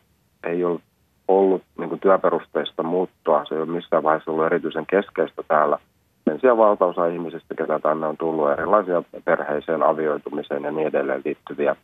ei ole ollut niin kuin työperusteista muuttoa, se ei ole missään vaiheessa ollut erityisen keskeistä täällä. Sen sijaan valtaosa ihmisistä, ketä tänne on tullut erilaisia perheiseen, avioitumiseen ja niin edelleen liittyviä.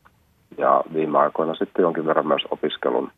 Ja viime aikoina sitten jonkin verran myös opiskelun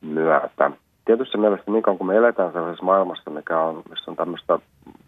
myötä. Tietysti mielestäni niin kauan kun me eletään sellaisessa maailmassa, mikä on, missä on tämmöistä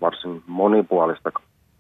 varsin monipuolista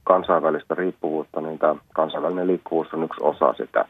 kansainvälistä riippuvuutta, niin tämä kansainvälinen liikkuvuus on yksi osa sitä.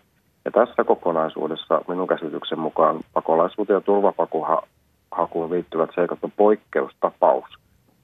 Ja tässä kokonaisuudessa minun käsityksen mukaan pakolaisuuteen ja turvapakuhakuun liittyvät seikat on poikkeustapaus,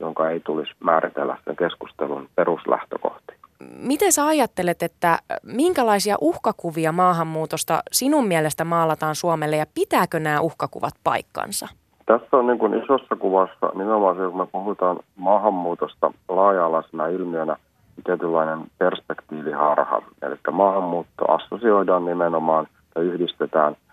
jonka ei tulisi määritellä sen keskustelun peruslähtökohtiin. Miten sä ajattelet, että minkälaisia uhkakuvia maahanmuutosta sinun mielestä maalataan Suomelle ja pitääkö nämä uhkakuvat paikkansa? Tässä on niin kuin isossa kuvassa nimenomaan se, kun me puhutaan maahanmuutosta laaja-alaisena ilmiönä, tietynlainen perspektiiviharha. Eli maahanmuutto assosioidaan nimenomaan ja yhdistetään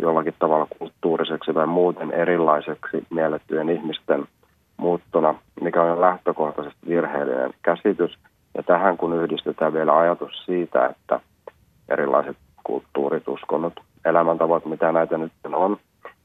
jollakin tavalla kulttuuriseksi tai muuten erilaiseksi miellettyjen ihmisten muuttona, mikä on lähtökohtaisesti virheellinen käsitys. Ja tähän kun yhdistetään vielä ajatus siitä, että erilaiset kulttuurit, uskonnot, elämäntavat, mitä näitä nyt on,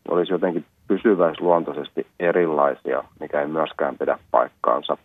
olisi jotenkin pysyväisluontoisesti erilaisia, mikä ei myöskään pidä paikkaansa,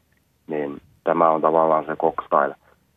niin tämä on tavallaan se cocktail,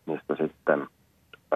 mistä sitten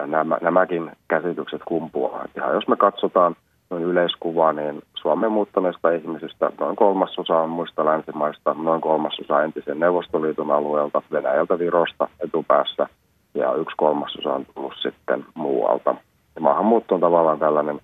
nämä, nämäkin käsitykset kumpuaa. Ja jos me katsotaan noin yleiskuvaa, niin Suomen muuttaneista ihmisistä noin kolmasosa on muista länsimaista, noin kolmasosa entisen Neuvostoliiton alueelta, Venäjältä, Virosta etupäässä ja yksi kolmasosa on tullut sitten muualta. Ja maahanmuutto on tavallaan tällainen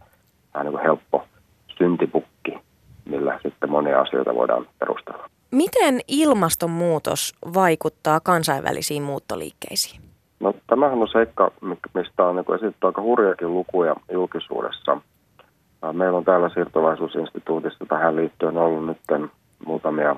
niin helppo syntipukki, millä sitten monia asioita voidaan perustella. Miten ilmastonmuutos vaikuttaa kansainvälisiin muuttoliikkeisiin? No, tämähän on seikka, mistä on niin esitetty aika hurjakin lukuja julkisuudessa. Meillä on täällä siirtolaisuusinstituutissa tähän liittyen ollut nyt muutamia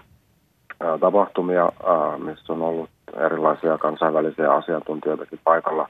tapahtumia, missä on ollut erilaisia kansainvälisiä asiantuntijoitakin paikalla.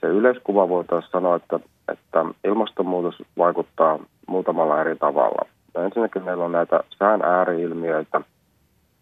Se yleiskuva voitaisiin sanoa, että, että ilmastonmuutos vaikuttaa muutamalla eri tavalla. Ensinnäkin meillä on näitä sään ääriilmiöitä –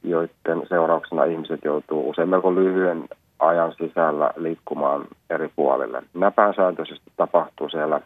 joiden seurauksena ihmiset joutuu usein melko lyhyen ajan sisällä liikkumaan eri puolille. Nämä pääsääntöisesti tapahtuu siellä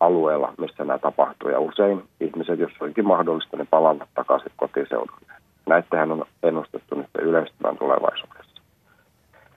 alueella, missä nämä tapahtuu. Ja usein ihmiset, jos onkin mahdollista, niin palaavat takaisin kotiseudulle. Näittehän on ennustettu nyt yleistyvän tulevaisuudessa.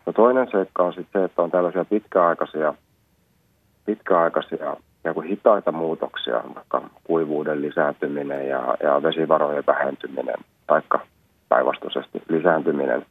No toinen seikka on sitten se, että on tällaisia pitkäaikaisia, pitkäaikaisia ja kuin hitaita muutoksia, vaikka kuivuuden lisääntyminen ja, ja vesivarojen vähentyminen, taikka päinvastaisesti lisääntyminen,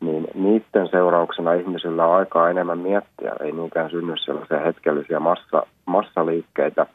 niin niiden seurauksena ihmisillä on aikaa enemmän miettiä. Ei niinkään synny sellaisia hetkellisiä massa, massaliikkeitä,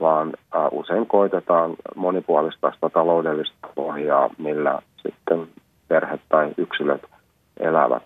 vaan usein koitetaan monipuolista sitä taloudellista pohjaa, millä sitten perhe tai yksilöt elävät.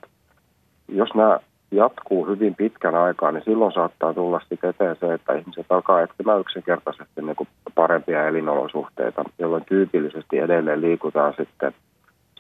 Jos nämä jatkuu hyvin pitkän aikaa, niin silloin saattaa tulla sitten eteen se, että ihmiset alkaa etsimään yksinkertaisesti niin kuin parempia elinolosuhteita, jolloin tyypillisesti edelleen liikutaan sitten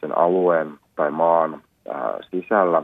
sen alueen tai maan ää, sisällä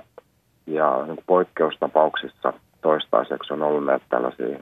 ja niin poikkeustapauksissa toistaiseksi on ollut näitä tällaisia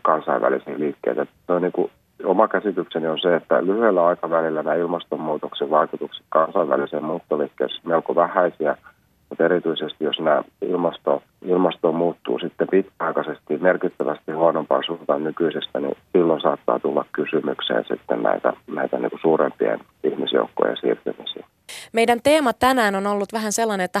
kansainvälisiä liikkeitä. on niin kuin, oma käsitykseni on se, että lyhyellä aikavälillä nämä ilmastonmuutoksen vaikutukset kansainväliseen muuttoliikkeeseen melko vähäisiä – mutta erityisesti jos nämä ilmasto, ilmasto muuttuu sitten pitkäaikaisesti merkittävästi huonompaan suuntaan nykyisestä, niin silloin saattaa tulla kysymykseen sitten näitä, näitä niin kuin suurempien ihmisjoukkojen siirtymisiä. Meidän teema tänään on ollut vähän sellainen, että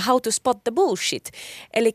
how to spot the bullshit. Eli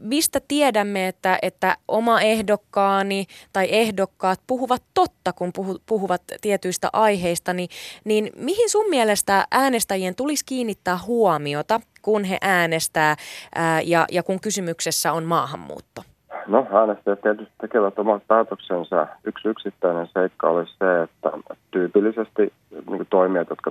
mistä tiedämme, että, että oma ehdokkaani tai ehdokkaat puhuvat totta, kun puhuvat tietyistä aiheista, niin, niin mihin sun mielestä äänestäjien tulisi kiinnittää huomiota, kun he äänestää ää, ja, ja kun kysymyksessä on maahanmuutto? No äänestäjät tietysti tekevät omat päätöksensä. Yksi yksittäinen seikka olisi se, että tyypillisesti niin toimijat, jotka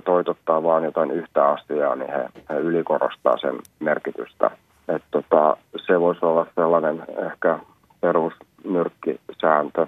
toitottaa vain jotain yhtä asiaa, niin he, he ylikorostaa sen merkitystä. Et tota, se voisi olla sellainen ehkä perusnyrkkisääntö.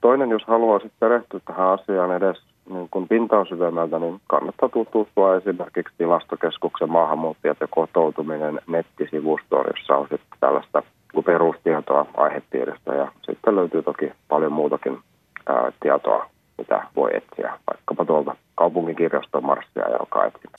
Toinen, jos haluaa perehtyä tähän asiaan edes niin kun pintausydämeltä, niin kannattaa tutustua esimerkiksi tilastokeskuksen maahanmuuttajat ja kotoutuminen nettisivustoon, jossa on sitten tällaista perustietoa aihepiiristä ja sitten löytyy toki paljon muutakin ää, tietoa, mitä voi etsiä, vaikkapa tuolta kaupungin kirjaston marssia ja alkaa etsimään.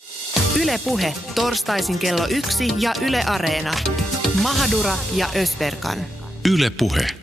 Yle Puhe, torstaisin kello yksi ja Yle Areena. Mahadura ja Ösberkan. Yle Puhe.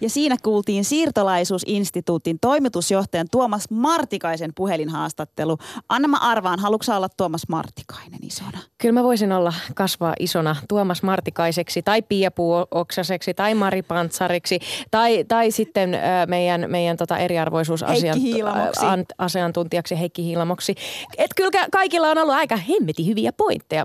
Ja siinä kuultiin Siirtolaisuusinstituutin toimitusjohtajan Tuomas Martikaisen puhelinhaastattelu. Anna mä arvaan, haluatko olla Tuomas Martikainen isona? Kyllä mä voisin olla kasvaa isona Tuomas Martikaiseksi tai Pia Puoksaseksi tai Mari Pantsariksi tai, tai sitten äh, meidän, meidän tota eriarvoisuusasiantuntijaksi Heikki Hiilamoksi. Et kyllä kaikilla on ollut aika hemmeti hyviä pointteja,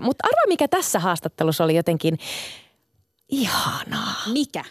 mutta arvaa mikä tässä haastattelussa oli jotenkin ihanaa. Mikä?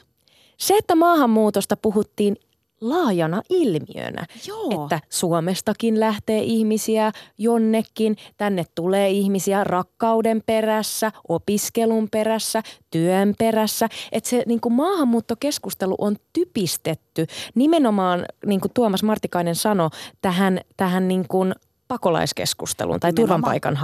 Se, että maahanmuutosta puhuttiin laajana ilmiönä. Joo. Että Suomestakin lähtee ihmisiä jonnekin, tänne tulee ihmisiä rakkauden perässä, opiskelun perässä, työn perässä. Että se niin kuin maahanmuuttokeskustelu on typistetty nimenomaan, niin kuin Tuomas Martikainen sanoi, tähän, tähän niin kuin pakolaiskeskusteluun tai turvapaikan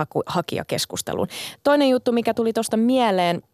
hakijakeskusteluun. Toinen juttu, mikä tuli tuosta mieleen –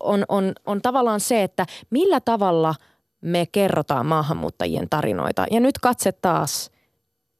on, on, on tavallaan se, että millä tavalla me kerrotaan maahanmuuttajien tarinoita. Ja nyt katse taas,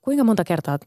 kuinka monta kertaa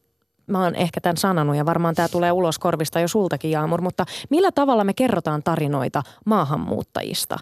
mä oon ehkä tämän sanonut ja varmaan tämä tulee ulos korvista jo sultakin Jaamur, mutta millä tavalla me kerrotaan tarinoita maahanmuuttajista?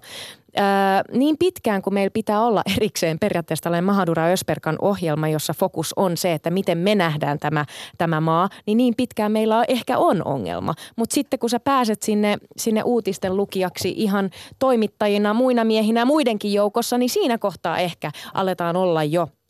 Ää, niin pitkään kuin meillä pitää olla erikseen periaatteessa tällainen Mahadura Ösperkan ohjelma, jossa fokus on se, että miten me nähdään tämä, tämä maa, niin niin pitkään meillä on, ehkä on ongelma. Mutta sitten kun sä pääset sinne, sinne uutisten lukijaksi ihan toimittajina, muina miehinä muidenkin joukossa, niin siinä kohtaa ehkä aletaan olla jo –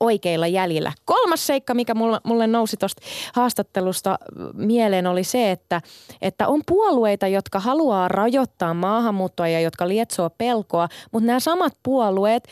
oikeilla jäljillä. Kolmas seikka, mikä mulle, nousi tuosta haastattelusta mieleen, oli se, että, että on puolueita, jotka haluaa rajoittaa maahanmuuttoa ja jotka lietsoo pelkoa, mutta nämä samat puolueet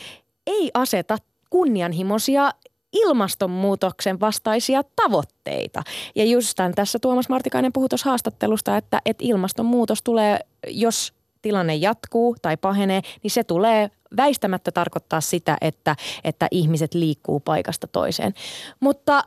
ei aseta kunnianhimoisia ilmastonmuutoksen vastaisia tavoitteita. Ja just tässä Tuomas Martikainen puhui tuossa haastattelusta, että, että ilmastonmuutos tulee, jos tilanne jatkuu tai pahenee, niin se tulee väistämättä tarkoittaa sitä, että, että ihmiset liikkuu paikasta toiseen. Mutta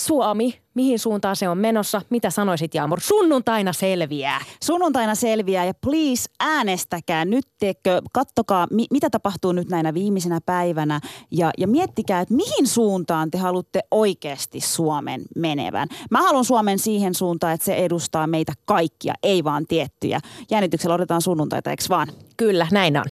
Suomi, mihin suuntaan se on menossa? Mitä sanoisit Jaamur? Sunnuntaina selviää. Sunnuntaina selviää ja please äänestäkää nyt, teekö, kattokaa mi- mitä tapahtuu nyt näinä viimeisenä päivänä ja, ja miettikää, että mihin suuntaan te haluatte oikeasti Suomen menevän. Mä haluan Suomen siihen suuntaan, että se edustaa meitä kaikkia, ei vaan tiettyjä. Jännityksellä odotetaan sunnuntaita, eikö vaan? Kyllä, näin on.